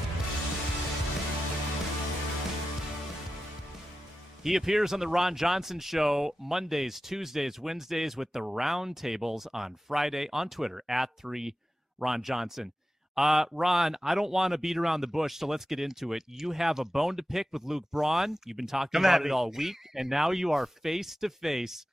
He appears on the Ron Johnson Show Mondays, Tuesdays, Wednesdays with the roundtables on Friday on Twitter at three Ron Johnson. Uh, Ron, I don't want to beat around the bush, so let's get into it. You have a bone to pick with Luke Braun. You've been talking Come about it all week, and now you are face to face.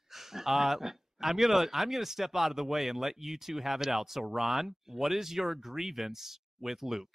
Uh, I'm gonna I'm gonna step out of the way and let you two have it out. So, Ron, what is your grievance with Luke?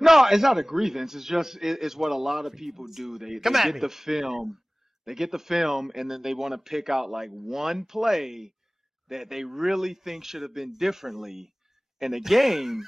No, it's not a grievance. It's just it, it's what a lot of people do. They, Come they at get me. the film, they get the film, and then they want to pick out like one play that they really think should have been differently in the game,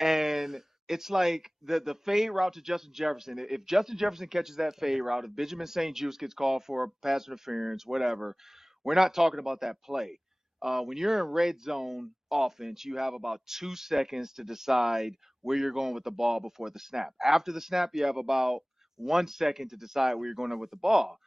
and it's like the the fade route to Justin Jefferson. If Justin Jefferson catches that fade route, if Benjamin St-Juste gets called for a pass interference, whatever, we're not talking about that play. Uh, when you're in red zone offense, you have about two seconds to decide where you're going with the ball before the snap. After the snap, you have about one second to decide where you're going with the ball.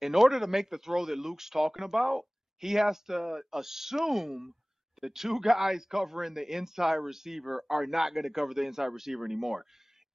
In order to make the throw that Luke's talking about, he has to assume the two guys covering the inside receiver are not going to cover the inside receiver anymore.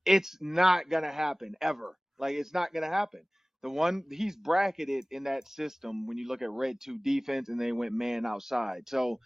It's not going to happen ever. Like it's not going to happen. The one he's bracketed in that system when you look at red two defense and they went man outside. So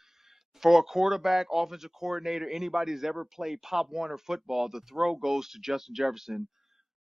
for a quarterback, offensive coordinator, anybody who's ever played Pop Warner football, the throw goes to Justin Jefferson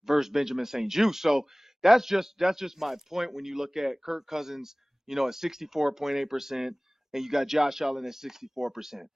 versus Benjamin St-Juste. So that's just that's just my point when you look at Kirk Cousins, you know, at 64.8%, and you got Josh Allen at 64%.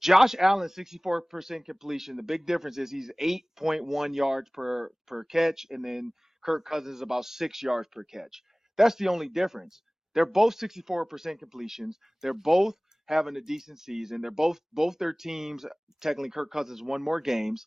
Josh Allen, 64% completion. The big difference is he's 8.1 yards per per catch, and then Kirk Cousins is about six yards per catch. That's the only difference. They're both 64% completions. They're both having a decent season. They're both both their teams. Technically, Kirk Cousins won more games,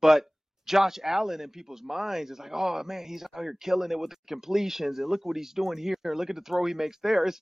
but Josh Allen in people's minds is like, oh man, he's out here killing it with the completions, and look what he's doing here. Look at the throw he makes there. It's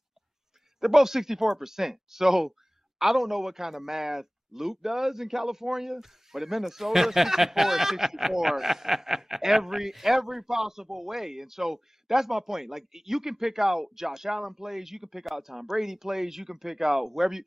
they're both 64%. So I don't know what kind of math Luke does in California, but in Minnesota, 64 is 64 every every possible way. And so that's my point. Like you can pick out Josh Allen plays, you can pick out Tom Brady plays, you can pick out whoever you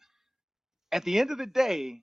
at the end of the day,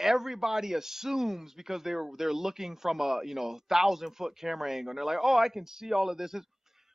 everybody assumes because they're they're looking from a you know thousand foot camera angle and they're like, oh, I can see all of this. It's-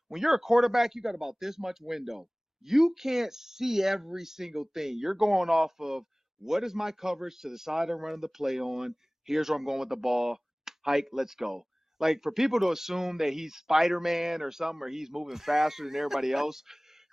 When you're a quarterback, you got about this much window. You can't see every single thing. You're going off of what is my coverage to the side I'm running the play on. Here's where I'm going with the ball. Hike, let's go. Like for people to assume that he's Spider Man or something, or he's moving faster than everybody else.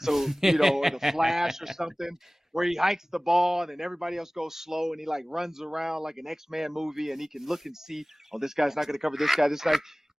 So, you know, or the flash or something where he hikes the ball and then everybody else goes slow and he like runs around like an X-Man movie and he can look and see, oh, this guy's not gonna cover this guy, this guy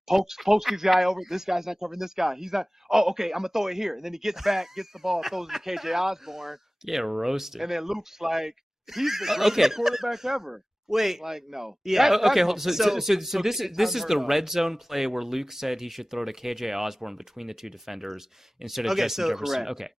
pokes pokes this guy over, this guy's not covering this guy. He's not oh okay, I'm gonna throw it here. And then he gets back, gets the ball, throws it to KJ Osborn, Yeah, roasted. and then Luke's like, he's the Uh, greatest okay. quarterback ever. Wait, Like, no. Yeah. That- okay, that- hold. So, so- so, so, so so this it's is this is the unheard of. red zone play where Luke said he should throw to KJ Osborn between the two defenders instead of Okay, Justin so- Jefferson. Correct. Okay,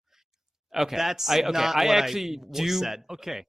okay, that's I, okay. not I what actually I do. said. Okay.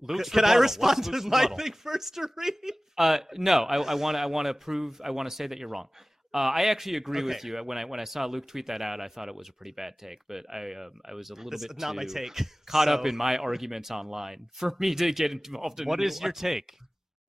Luke's Can I respond What's to Luke's my rebuttal? thing first, to read? Uh, no, I want to. I want to prove. I want to say that you're wrong. Uh, I actually agree with you. When I when I saw Luke tweet that out, I thought it was a pretty bad take, but I um, I was a little That's bit not my take. caught up in my arguments online for me to get involved in. What a new is your one. take?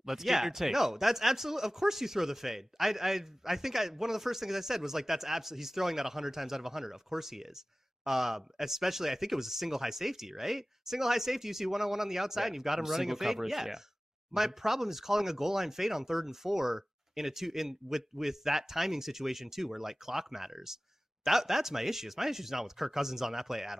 Let's yeah, get your take. No, that's absolutely. Of course, you throw the fade. I, I, I think I one of the first things I said was like that's absolutely. He's throwing that hundred times out of hundred. Of course he is. Um, especially I think it was a single high safety, right? Single high safety. You see one on one on the outside, Yeah, and you've got him from running a single fade. coverage, yeah. yeah. Mm-hmm. My problem is calling a goal line fade on third and four in a two in with with that timing situation too, where like clock matters. That that's my issue. My issue is not with Kirk Cousins on that play at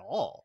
all.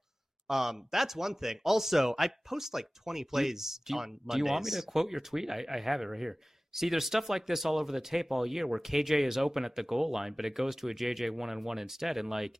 Um, that's one thing. Also, I post like twenty plays Do you, on do Mondays. you want me to quote your tweet? I, I have it right here. See, there's stuff like this all over the tape all year where KJ is open at the goal line, but it goes to a JJ one on one instead. And like,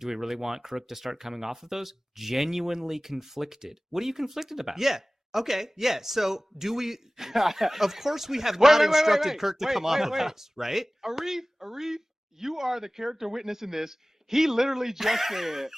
do we really want Kirk to start coming off of those? Genuinely conflicted. What are you conflicted about? Yeah. Okay. Yeah. So do we? Of course, we have Wait, not wait, instructed wait. Kirk to come off of those, right? Arif, Arif, you are the character witness in this. He literally just said,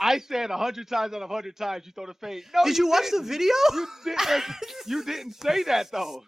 I said a hundred times out of hundred times you throw the fade. No, Did you watch the didn't. video? You didn't. you didn't say that though.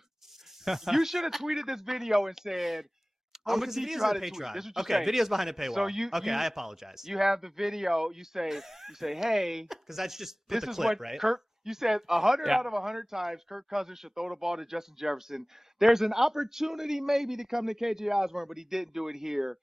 You should have tweeted this video and said, Oh, "I'm gonna teach you how on to tweet." Patreon. Is Okay, videos behind a paywall. So you- okay, you- I apologize. You have the video. You say, you say, "Hey, Because that's just this the is clip, what right? Kirk." You said a hundred Yeah. out of a hundred times Kirk Cousins should throw the ball to Justin Jefferson. There's an opportunity maybe to come to KJ Osborn, but he didn't do it here.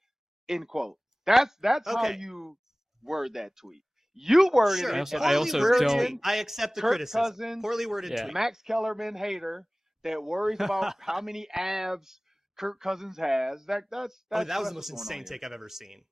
End quote. That's that's how you word that tweet. You worded Sure. it. I also- as I a also worded don't- I accept the Kirk criticism. Cousins, Poorly worded Yeah. tweet. Max Kellerman hater that worries about how many abs Kirk Cousins has. That that's, Oh, that was the most insane take I've ever seen.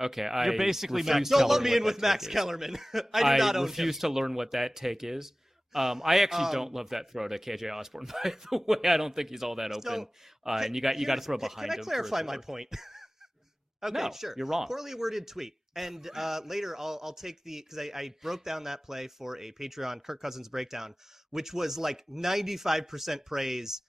Okay, I You're basically refuse Max to Don't let me in with Max. Kellerman. I do not own refuse him. to learn what that take is. Um, I actually Um, don't love that throw to KJ Osborn. By the way, I don't think he's all that open. So, uh, Can- and you got you got to throw can- behind Can I him. for clarify to my point? okay, No, sure. you're wrong. Poorly worded tweet. And uh, later, I'll I'll take the because I, I broke down that play for a Patreon Kirk Cousins breakdown, which was like 95% praise,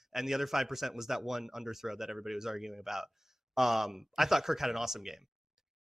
and the other five percent was that one underthrow that everybody was arguing about. Um, I thought Kirk had an awesome game.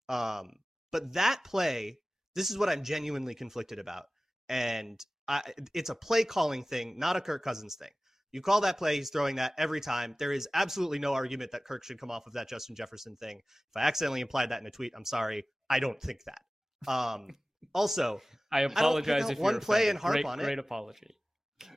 Um, but that play, this is what I'm genuinely conflicted about, and I, it's a play calling thing, not a Kirk Cousins thing. You call that play, he's throwing that every time. There is absolutely no argument that Kirk should come off of that Justin Jefferson thing. If I accidentally implied that in a tweet, I'm sorry. I don't think that. Um, also, I apologize out if one play offended. and harp great, on it. Great apology.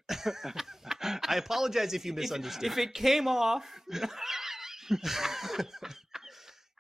I apologize if you If, misunderstood. if it came off,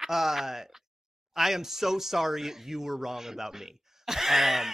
uh, I am so sorry you were wrong about me. Um,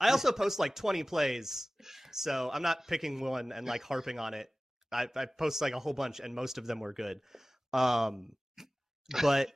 I also post like 20 plays, so I'm not picking one and like harping on it. I, I post like a whole bunch, and most of them were good. Um, but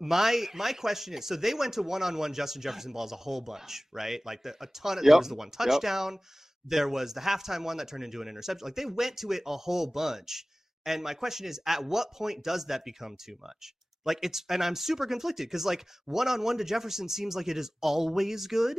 my my question is, so they went to one-on-one Justin Jefferson balls a whole bunch, right? Like the, a ton. Of, There was the one yep. touchdown. There was the halftime one that turned into an interception. Like they went to it a whole bunch. And my question is, at what point does that become too much? Like it's, and I'm super conflicted because like one on one to Jefferson seems like it is always good,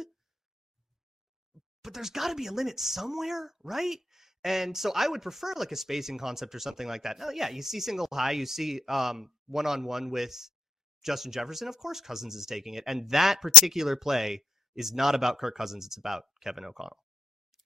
but there's got to be a limit somewhere, right? And so I would prefer like a spacing concept or something like that. No, yeah, you see single high, you see um one on one with Justin Jefferson. Of course, Cousins is taking it, and that particular play is not about Kirk Cousins; it's about Kevin O'Connell.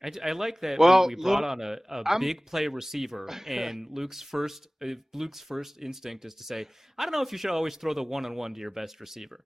I, j- I like that Well, we, we brought Luke, on a, a I'm- big play receiver, and Luke's first uh, Luke's first instinct is to say, "I don't know if you should always throw the one on one to your best receiver."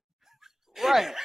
Right.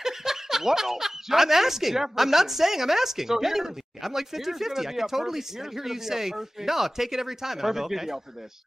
What? oh, I'm Justin asking. I'm not saying. I'm asking. So here's- Genuinely. I'm like 50-50. I can totally perfect- hear you say, perfect- no, take it every time. I perfect go, okay. video for this.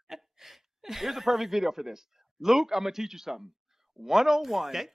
Here's a perfect video for this. Luke, I'm gonna teach you something. 101. Okay.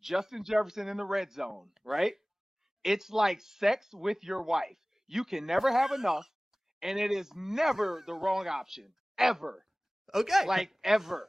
Justin Jefferson in the red zone, right? It's like sex with your wife. You can never have enough, and it is never the wrong option. Ever. Okay. Like ever.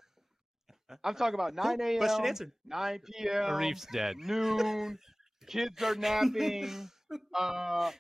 I'm talking about 9 a.m. Question answered. 9 p.m. Arif's dead. noon. Kids are napping. uh,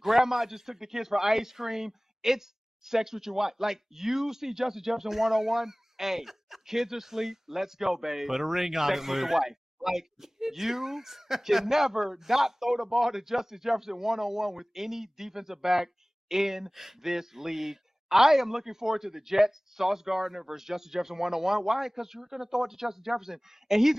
grandma just took the kids for ice cream. It's sex with your wife. Like you see Justin Jefferson 101. Hey, kids are asleep. Let's go, babe. Put a ring on sex it, with Luke. the wife. Like you can never not throw the ball to Justin Jefferson one on one with any defensive back in this league. I am looking forward to the Jets, Sauce Gardner versus Justin Jefferson one on one. Why? Because you're going to throw it to Justin Jefferson, and he's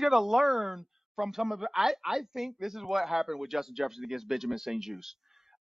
going to learn from some of it. I, I think this is what happened with Justin Jefferson against Benjamin St-Juste.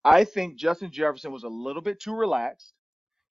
I think Justin Jefferson was a little bit too relaxed.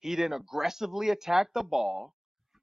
He didn't aggressively attack the ball.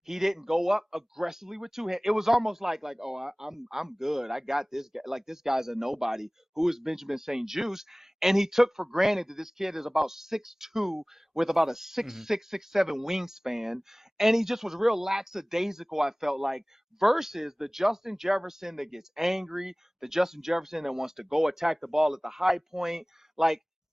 He didn't go up aggressively with two hands. It was almost like like oh I, I'm I'm good. I got this guy. Like this guy's a nobody. Who is Benjamin St-Juste? And he took for granted that this kid is about six two with about a six Mhm. six six seven wingspan, and he just was real lackadaisical. I felt like versus the Justin Jefferson that gets angry, the Justin Jefferson that wants to go attack the ball at the high point. Like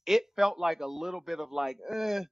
it felt like a little bit of like, eh,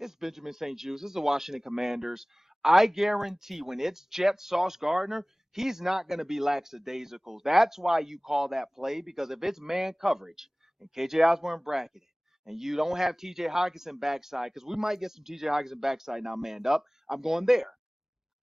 it's Benjamin St-Juste. This is the Washington Commanders. I guarantee when it's Jet Sauce Gardner, he's not going to be lackadaisical. That's why you call that play because if it's man coverage and KJ Osborn bracketed and you don't have TJ Hockenson backside, because we might get some TJ Hockenson backside now manned up, I'm going there.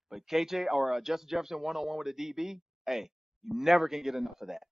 But KJ or uh, Justin Jefferson one on one with a DB, hey, you never can get enough of that.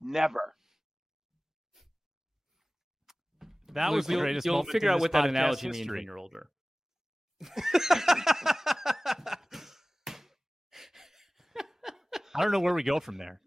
Never. That Luke, was the you'll, greatest You'll figure in out this what that analogy means when you're older. I don't know where we go from there.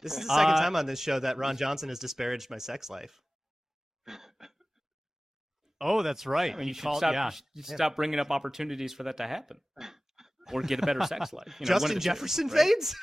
This is the second Uh, time on this show that Ron Johnson has disparaged my sex life. Oh, that's right. I mean, you He should called- stop. yeah. you should stop bringing up opportunities for that to happen, or get a better sex life. You know, one Justin the two, Jefferson right? fades?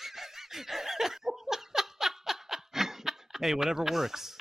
Hey, whatever works.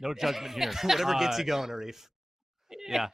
No judgment here. Whatever gets Uh, you going, Arif. Yeah.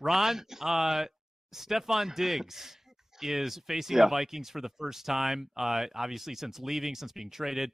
Ron, uh, Stefon Diggs is facing Yeah. the Vikings for the first time, uh, obviously, since leaving, since being traded.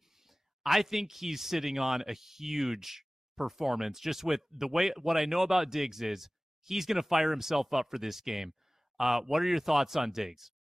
I think he's sitting on a huge performance just with the way what I know about Diggs is he's going to fire himself up for this game. Uh, what are your thoughts on Diggs?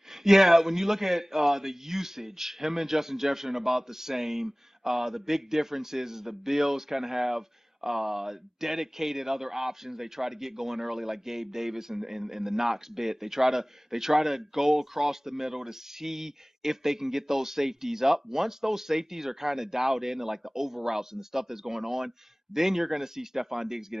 Yeah, when you look at uh, the usage, him and Justin Jefferson are about the same. Uh, the big difference is, is the Bills kind of have uh, dedicated other options. They try to get going early, like Gabe Davis and, and, and the Knox bit. They try to they try to go across the middle to see if they can get those safeties up. Once those safeties are kind of dialed in, and like the over routes and the stuff that's going on, then you're going to see Stefon Diggs get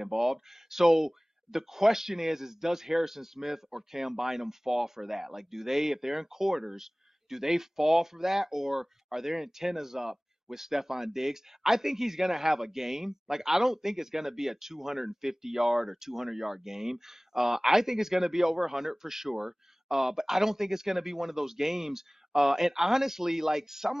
involved. So the question is, is does Harrison Smith or Cam Bynum fall for that? Like, do they, if they're in quarters, do they fall for that, or are their antennas up with Stefon Diggs? I think he's gonna have a game. Like, I don't think it's gonna be a 250 yard or 200 yard game. Uh, I think it's gonna be over 100 for sure. Uh, but I don't think it's going to be one of those games. Uh, and honestly, like some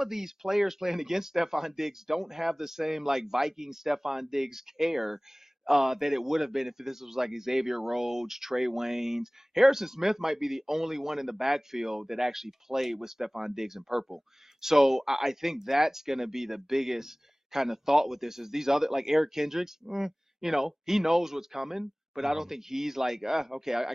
of these players playing against Stefon Diggs don't have the same like Viking Stefon Diggs care uh, that it would have been if this was like Xavier Rhodes, Trae Waynes. Harrison Smith might be the only one in the backfield that actually played with Stefon Diggs in purple. So I, I think that's going to be the biggest kind of thought with this is these other like Eric Kendricks, mm, you know, he knows what's coming. But I don't think he's like, ah, okay, I, I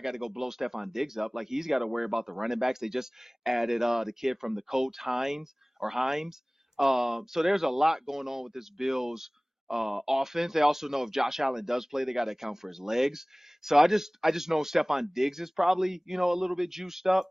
got to go blow Stefon Diggs up. Like he's got to worry about the running backs. They just added uh the kid from the Colts, Hines or Himes. Um, so there's a lot going on with this Bills uh, offense. They also know if Josh Allen does play, they got to account for his legs. So I just I just know Stefon Diggs is probably you know a little bit juiced up.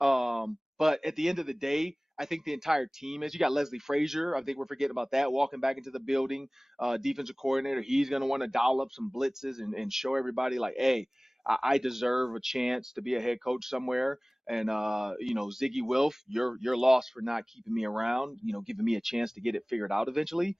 Um, but at the end of the day, I think the entire team is. You got Leslie Frazier. I think we're forgetting about that. Walking back into the building, uh, defensive coordinator. He's going to want to dial up some blitzes and, and show everybody like, hey, I, I deserve a chance to be a head coach somewhere. And uh, you know, Zygi Wilf, you're you're lost for not keeping me around. You know, giving me a chance to get it figured out eventually.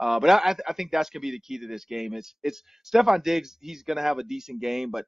Uh, but I, I, th- I think that's gonna be the key to this game. It's it's Stefon Diggs. He's gonna have a decent game, but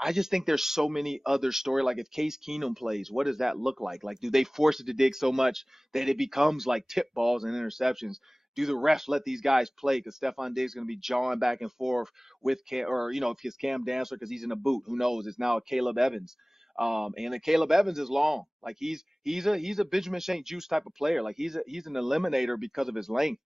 I, just think there's so many other story. Like if Case Keenum plays, what does that look like? Like, do they force it to dig so much that it becomes like tip balls and interceptions? do the refs let these guys play? Because Stefon Diggs is going to be jawing back and forth with Cam, or you know, if it's Cam Dantzler because he's in a boot, who knows? It's now Akayleb Evans. Um, and the Akayleb Evans is long. Like he's he's a he's a Benjamin St-Juste type of player. Like he's a he's an eliminator because of his length.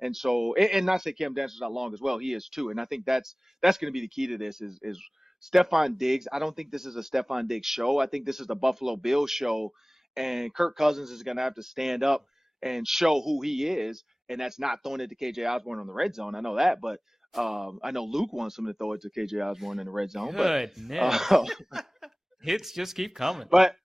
And so, and, and not say Cam Dantzler's not long as well. He is too. And I think that's that's going to be the key to this is is Stefon Diggs. I don't think this is a Stefon Diggs show. I think this is the Buffalo Bills show, and Kirk Cousins is going to have to stand up and show who he is. And that's not throwing it to KJ Osborn on the red zone. I know that, but um, I know Luke wants him to throw it to KJ Osborn in the red zone. Goodness. But, uh, Hits just keep coming. but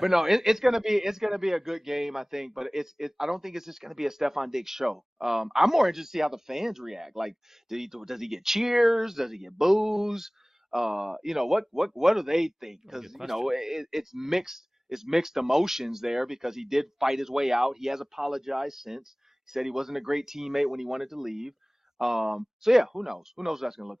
but no, it, it's gonna be it's gonna be a good game, I think. But it's it, I don't think it's just gonna be a Stefon Diggs show. Um, I'm more interested to see how the fans react. Like, did he does he get cheers? Does he get boos? Uh, you know what what what do they think? Because you know it, it's mixed it's mixed emotions there because he did fight his way out. He has apologized since. He said he wasn't a great teammate when he wanted to leave. Um, so yeah, who knows? Who knows what that's gonna look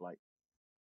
like?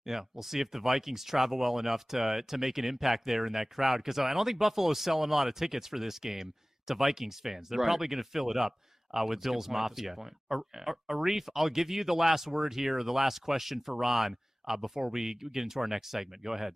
Yeah, we'll see if the Vikings travel well enough to to make an impact there in that crowd because I don't think Buffalo's selling a lot of tickets for this game to Vikings fans. They're Right. probably going to fill it up uh, with That's Bills point, that's a good Mafia. point. Ar- Yeah. Ar- Arif, I'll give you the last word here, the last question for Ron uh, before we get into our next segment. Go ahead.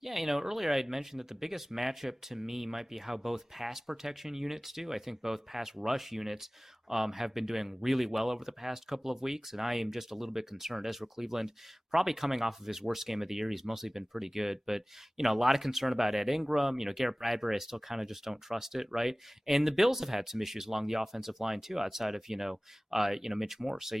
Yeah, you know, earlier I had mentioned that the biggest matchup to me might be how both pass protection units do. I think both pass rush units um, have been doing really well over the past couple of weeks, and I am just a little bit concerned. Ezra Cleveland, probably coming off of his worst game of the year, he's mostly been pretty good, but you know, a lot of concern about Ed Ingram. You know, Garrett Bradbury, I still kind of just don't trust it, right? And the Bills have had some issues along the offensive line too, outside of you know, uh, you know, Mitch Morse. So it,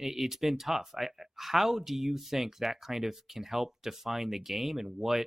it's been tough. I, how do you think that kind of can help define the game, and what?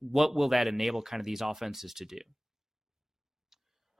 What will that enable kind of these offenses to do?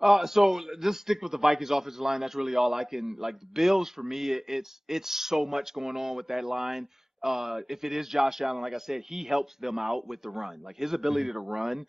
Uh, so just stick with the Vikings offensive line. That's really all I can like. The Bills for me, it's it's so much going on with that line. Uh, if it is Josh Allen, like I said, he helps them out with the run. Like his ability to run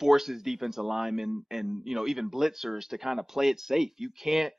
forces defensive linemen and you know even blitzers to kind of play it safe. You can't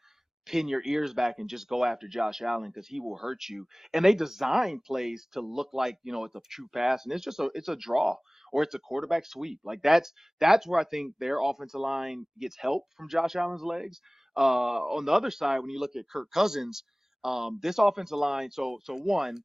pin your ears back and just go after Josh Allen because he will hurt you. And they design plays to look like you know it's a true pass, and it's just a it's a draw or it's a quarterback sweep. Like that's that's where I think their offensive line gets help from Josh Allen's legs. Uh, on the other side, when you look at Kirk Cousins, um, this offensive line. So so one,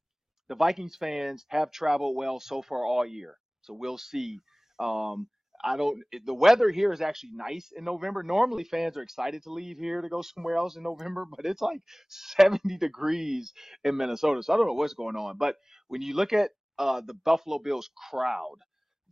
the Vikings fans have traveled well so far all year. So we'll see. Um, I don't. The weather here is actually nice in November. Normally, fans are excited to leave here to go somewhere else in November, but it's like 70 degrees in Minnesota. So I don't know what's going on. But when you look at uh, the Buffalo Bills crowd,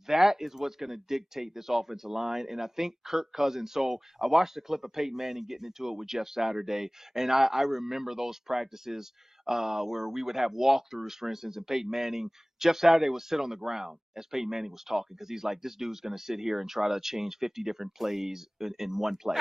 that is what's going to dictate this offensive line. And I think Kirk Cousins. So I watched the clip of Peyton Manning getting into it with Jeff Saturday, and I, I remember those practices uh, where we would have walkthroughs, for instance, and Peyton Manning. Jeff Saturday would sit on the ground as Peyton Manning was talking because he's like, this dude's going to sit here and try to change 50 different plays in, in one play.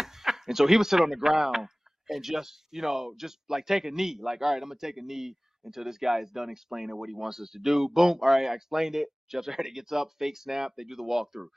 and so he would sit on the ground and just, you know, just like take a knee. Like, all right, I'm going to take a knee until this guy is done explaining what he wants us to do. Boom. All right, I explained it. Jeff Saturday gets up, fake snap. They do the walkthrough.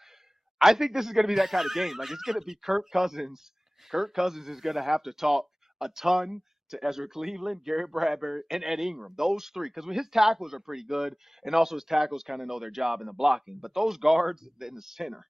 I think this is going to be that kind of game. Like, it's going to be Kirk Cousins. Kirk Cousins is going to have to talk a ton to Ezra Cleveland, Garrett Bradbury, and Ed Ingram. Those three, because his tackles are pretty good, and also his tackles kind of know their job in the blocking. But those guards in the center,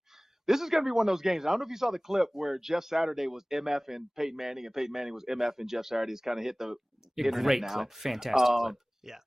this is going to be one of those games. I don't know if you saw the clip where Jeff Saturday was MF and Peyton Manning, and Peyton Manning was MF and Jeff Saturday's kind of hit the A internet great now. clip, fantastic Um, clip. Yeah,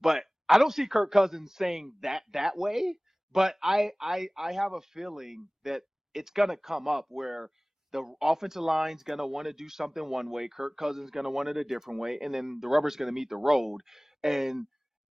but I don't see Kirk Cousins saying that that way. But I I I have a feeling that it's gonna come up where the offensive line's gonna want to do something one way, Kirk Cousins is gonna want it a different way, and then the rubber's gonna meet the road. And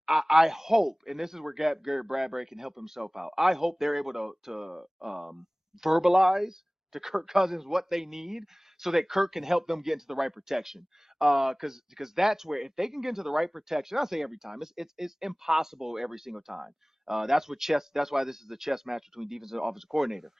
I, I hope, and this is where Gab, Garrett Bradbury can help himself out. I hope they're able to to um, verbalize to Kirk Cousins what they need, so that Kirk can help them get into the right protection. Because because that's where if they can get into the right protection, I say every time, it's it's it's impossible every single time. Uh, that's what chess. That's why this is a chess match between defense and offensive coordinator.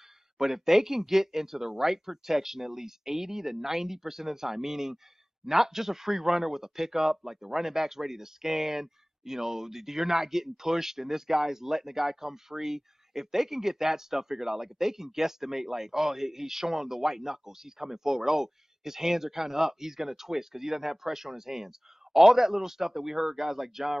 But if they can get into the right protection at least 80 to 90 percent of the time, meaning not just a free runner with a pickup, like the running back's ready to scan, you know, you're not getting pushed and this guy's letting the guy come free. If they can get that stuff figured out, like if they can guesstimate, like, oh, he's showing the white knuckles, he's coming forward. Oh, his hands are kind of up, he's gonna twist because he doesn't have pressure on his hands. All that little stuff that we heard guys like John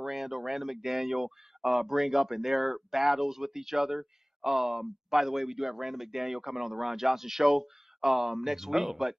Randle, Randall McDaniel uh, bring up in their battles with each other. Um, by the way, we do have Randall McDaniel coming on the Ron Johnson show um, next week, Oh. but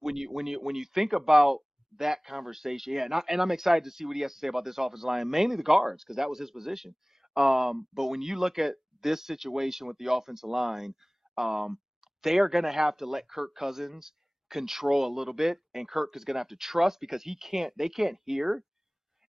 when you when you when you think about that conversation, yeah, and, I, and I'm excited to see what he has to say about this offensive line, mainly the guards, because that was his position. Um, but when you look at this situation with the offensive line, um, they are going to have to let Kirk Cousins control a little bit, and Kirk is going to have to trust because he can't. They can't hear,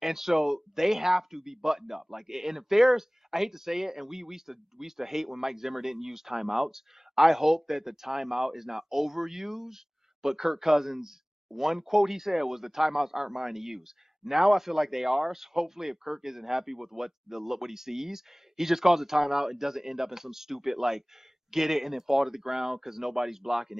and so they have to be buttoned up. Like, and if there's, I hate to say it, and we, we used to we used to hate when Mike Zimmer didn't use timeouts. I hope that the timeout is not overused, but Kirk Cousins. One quote he said was, "The timeouts aren't mine to use." Now I feel like they are. So hopefully, if Kirk isn't happy with what the what he sees, he just calls a timeout and doesn't end up in some stupid like get it and then fall to the ground because nobody's blocking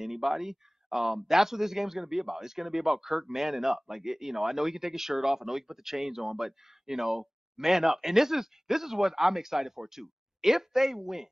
anybody. Um, that's what this game's going to be about. It's going to be about Kirk manning up. Like, it, you know, I know he can take his shirt off. I know he can put the chains on, but you know, man up. And this is this is what I'm excited for too. If they win,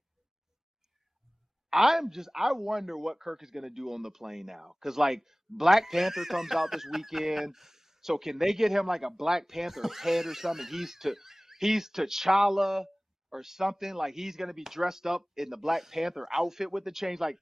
I'm just I wonder what Kirk is going to do on the plane now because like Black Panther comes out this weekend. So can they get him like a Black Panther head or something? He's to he's T'Challa or something like he's gonna be dressed up in the Black Panther outfit with the chains. Like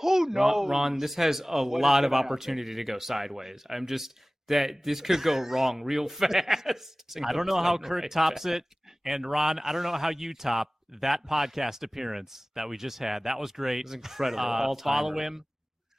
who knows? Ron, Ron this has a lot of opportunity happen. to go sideways. I'm just that this could go wrong real fast. I don't know how Kirk right tops back. it, and Ron, I don't know how you top that podcast appearance that we just had. That was great. It was incredible. Uh, follow him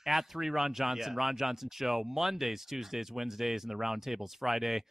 at three Ron Johnson, yeah. Ron Johnson Show, Mondays, Tuesdays, Wednesdays, and the roundtables Friday.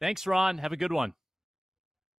Thanks, Ron. Have a good one.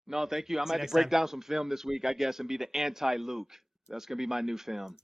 No, thank you. I'm going to break time. down some film this week, I guess, and be the anti Luke. That's going to be my new film.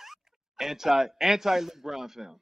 anti anti Luke Braun film.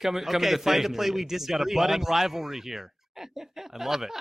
Coming, coming okay, to find a play we disagree. got a budding on. rivalry here. I love it.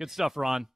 Good stuff, Ron.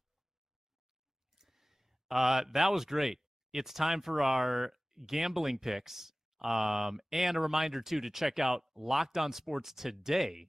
Uh, that was great. It's time for our gambling picks. Um, and a reminder, too, to check out Locked On Sports today,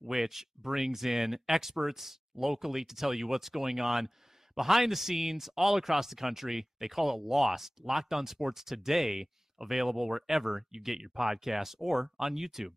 which brings in experts locally to tell you what's going on behind the scenes all across the country. They call it Lost. Locked On Sports today, available wherever you get your podcasts or on YouTube.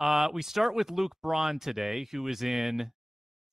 Uh, we start with Luke Braun today, who is in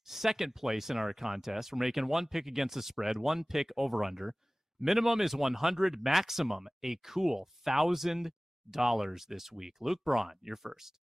second place in our contest. We're making one pick against the spread, one pick over under. Minimum is 100, maximum a cool $1,000 this week. Luke Braun, you're first.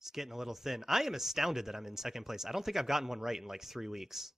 It's getting a little thin. I am astounded that I'm in second place. I don't think I've gotten one right in like three weeks.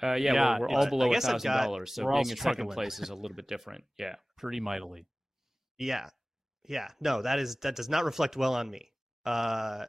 Uh, yeah, yeah we're, we're all below a thousand dollars, so being in second place is a little bit different. Yeah, pretty mightily. Yeah, yeah. No, that is that does not reflect well on me. Uh,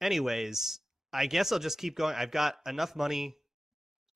anyways, I guess I'll just keep going. I've got enough money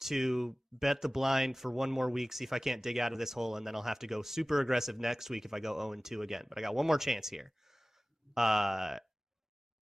to bet the blind for one more week, see if I can't dig out of this hole, and then I'll have to go super aggressive next week if I go 0 2 again. But I got one more chance here. Uh,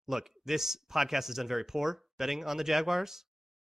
look, this podcast has done very poor betting on the Jaguars,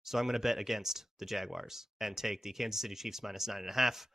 so I'm going to bet against the Jaguars and take the Kansas City Chiefs minus nine and a half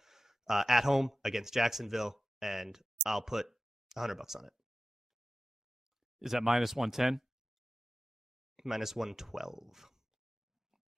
uh, at home against Jacksonville, and I'll put 100 bucks on it. Is that minus 110? Minus 112.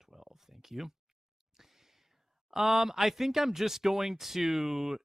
12, thank you. Um, I think I'm just going to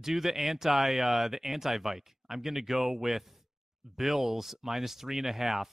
do the anti uh the anti Vike. I'm gonna go with Bills minus three and a half.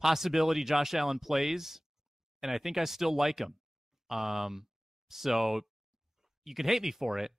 Possibility Josh Allen plays, and I think I still like him. Um, so you can hate me for it,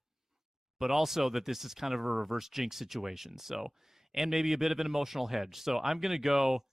but also that this is kind of a reverse jinx situation. So, and maybe a bit of an emotional hedge. So I'm gonna go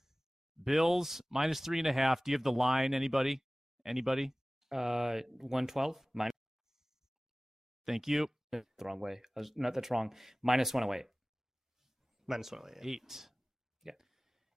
Bills minus three and a half. Do you have the line? Anybody? Anybody? Uh, one twelve minus. Thank you. The wrong way. I was, no, that's wrong. Minus one oh eight. Minus one oh eight. Eight. Yeah.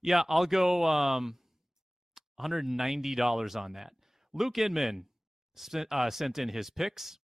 Yeah, I'll go. Um, one hundred and ninety dollars on that. Luke Inman uh, sent in his picks.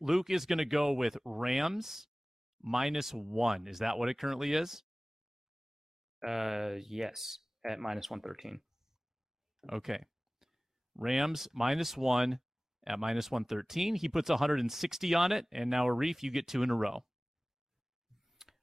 Luke is going to go with Rams minus one. Is that what it currently is? Uh, yes at minus 113. Okay. Rams minus one at minus 113. He puts 160 on it. And now, Arif, you get two in a row.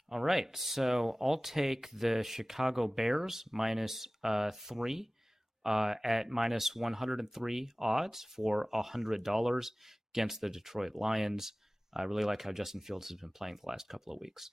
All right. So I'll take the Chicago Bears minus, uh, three uh, at minus 103 odds for $100 against the Detroit Lions. I really like how Justin Fields has been playing the last couple of weeks.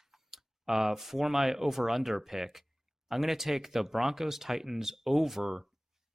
Uh, for my over under pick, I'm going to take the Broncos Titans over,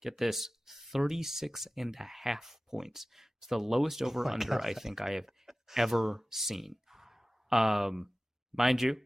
get this, 36 and a half points. It's the lowest over Oh under God. I think I have ever seen. Um, mind you,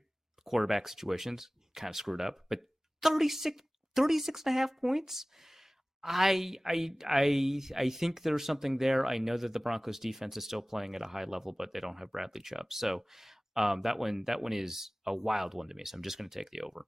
quarterback situations kind of screwed up, but 36, 36 and a half points. I I I I think there's something there. I know that the Broncos defense is still playing at a high level, but they don't have Bradley Chubb. So um, that one that one is a wild one to me. So I'm just going to take the over.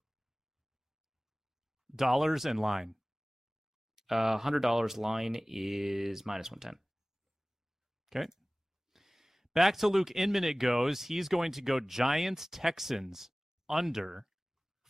Dollars and line. Uh, hundred dollars line is minus one ten. Okay. Back to Luke Inman it goes. He's going to go Giants Texans under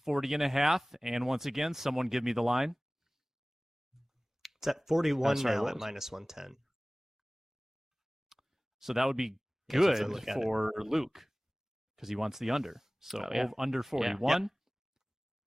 40 and a half. And once again, someone give me the line. It's at 41 sorry, now at minus 110. So that would be Guess if I good look for Luke because he wants the under. So Oh, yeah. ov- under 41.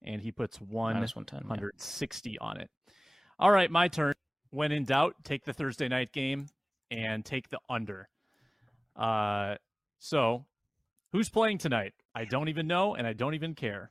And he puts one Minus one ten. 160 on it. All right, my turn. When in doubt, take the Thursday night game and take the under. Uh, so who's playing tonight? I don't even know, and I don't even care.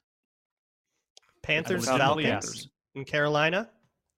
Panthers Falcons Panthers. in Carolina.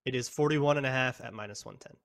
It is 41 and a half at minus 110.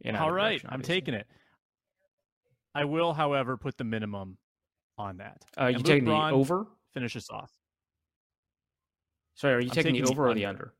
In All either right, direction, I'm obviously. taking it. I will, however, put the minimum on that. Uh, you And Luke the over? Finish us off. Sorry, are you I'm taking, taking the the over or the under.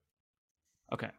under? Okay.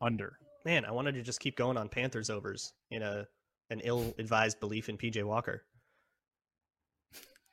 Under. Man, I wanted to just keep going on Panthers overs in a an ill-advised belief in PJ Walker.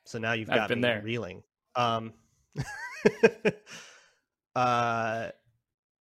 So now you've I've got been me there. reeling. Um, uh,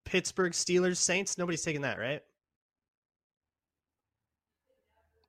Pittsburgh Steelers Saints. Nobody's taking that, right?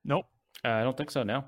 Nope. Uh, I don't think so. No.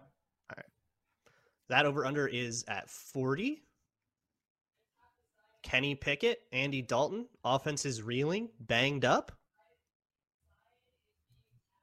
That over under is at 40. Kenny Pickett, Andy Dalton, offense is reeling, banged up.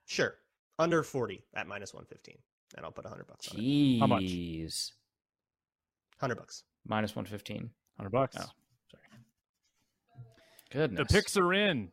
Sure. Under 40 at minus 115. And I'll put 100 bucks on it. Jeez. How much? 100 bucks. Minus one fifteen. 100 bucks. Oh, sorry. Goodness. The picks are in.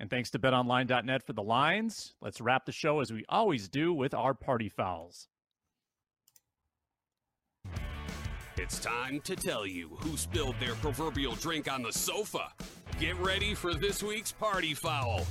And thanks to betonline.net for the lines. Let's wrap the show as we always do with our party fouls. It's time to tell you who spilled their proverbial drink on the sofa. Get ready for this week's party foul.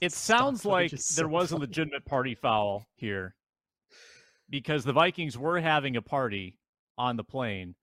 It sounds Stock like footage there so was a legitimate party foul here because the Vikings were having a party on the plane.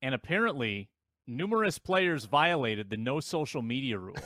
And apparently, numerous players violated the no social media rule,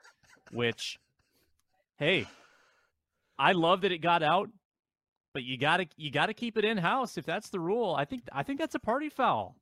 which, hey, I love that it got out, but you gotta you gotta keep it in house if that's the rule. I think I think that's a party foul.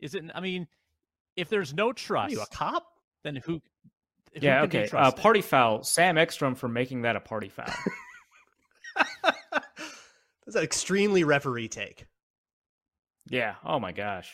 Is it? I mean, if there's no trust, are you, a cop? then who? who Yeah. can be Okay. Uh, party foul. Sam Ekstrom for making that a party foul. That's an extremely referee take. yeah. Oh my gosh.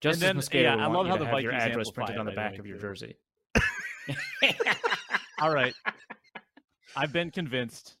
Justice then, Mosquito yeah, I love you how to the have your address printed on the back of your too. jersey. All right. I've been convinced.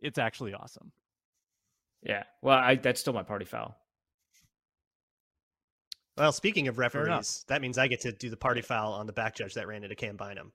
It's actually awesome. Yeah. Well, I, that's still my party foul. Well, speaking of referees, that means I get to do the party foul on the back judge that ran into Cam Bynum.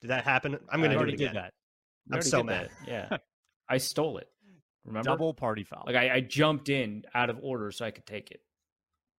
Did that happen? I'm going to do already it did again. that. We I'm already so mad. that. Yeah. I stole it. Remember? Double party foul. Like I, I jumped in out of order so I could take it.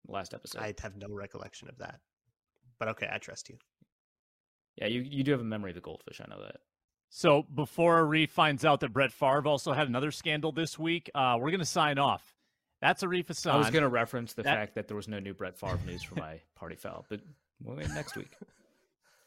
Last episode. I have no recollection of that. But okay, I trust you. Yeah, you, you do have a memory of the goldfish. I know that. So before Arif finds out that Brett Favre also had another scandal this week, uh, we're going to sign off. That's Arif Hasan. I was going to reference the that- fact that there was no new Brett Favre news for my party foul, but we'll wait next week.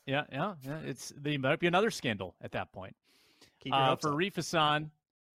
Yeah, yeah, yeah. It's there might be another scandal at that point. Keep Uh, for up. Arif Hasan,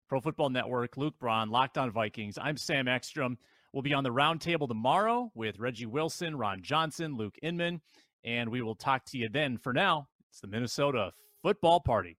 Pro Football Network, Luke Braun, Locked On Vikings. I'm Sam Ekstrom. We'll be on the roundtable tomorrow with Reggie Wilson, Ron Johnson, Luke Inman, and we will talk to you then. For now, it's the Minnesota Football Party.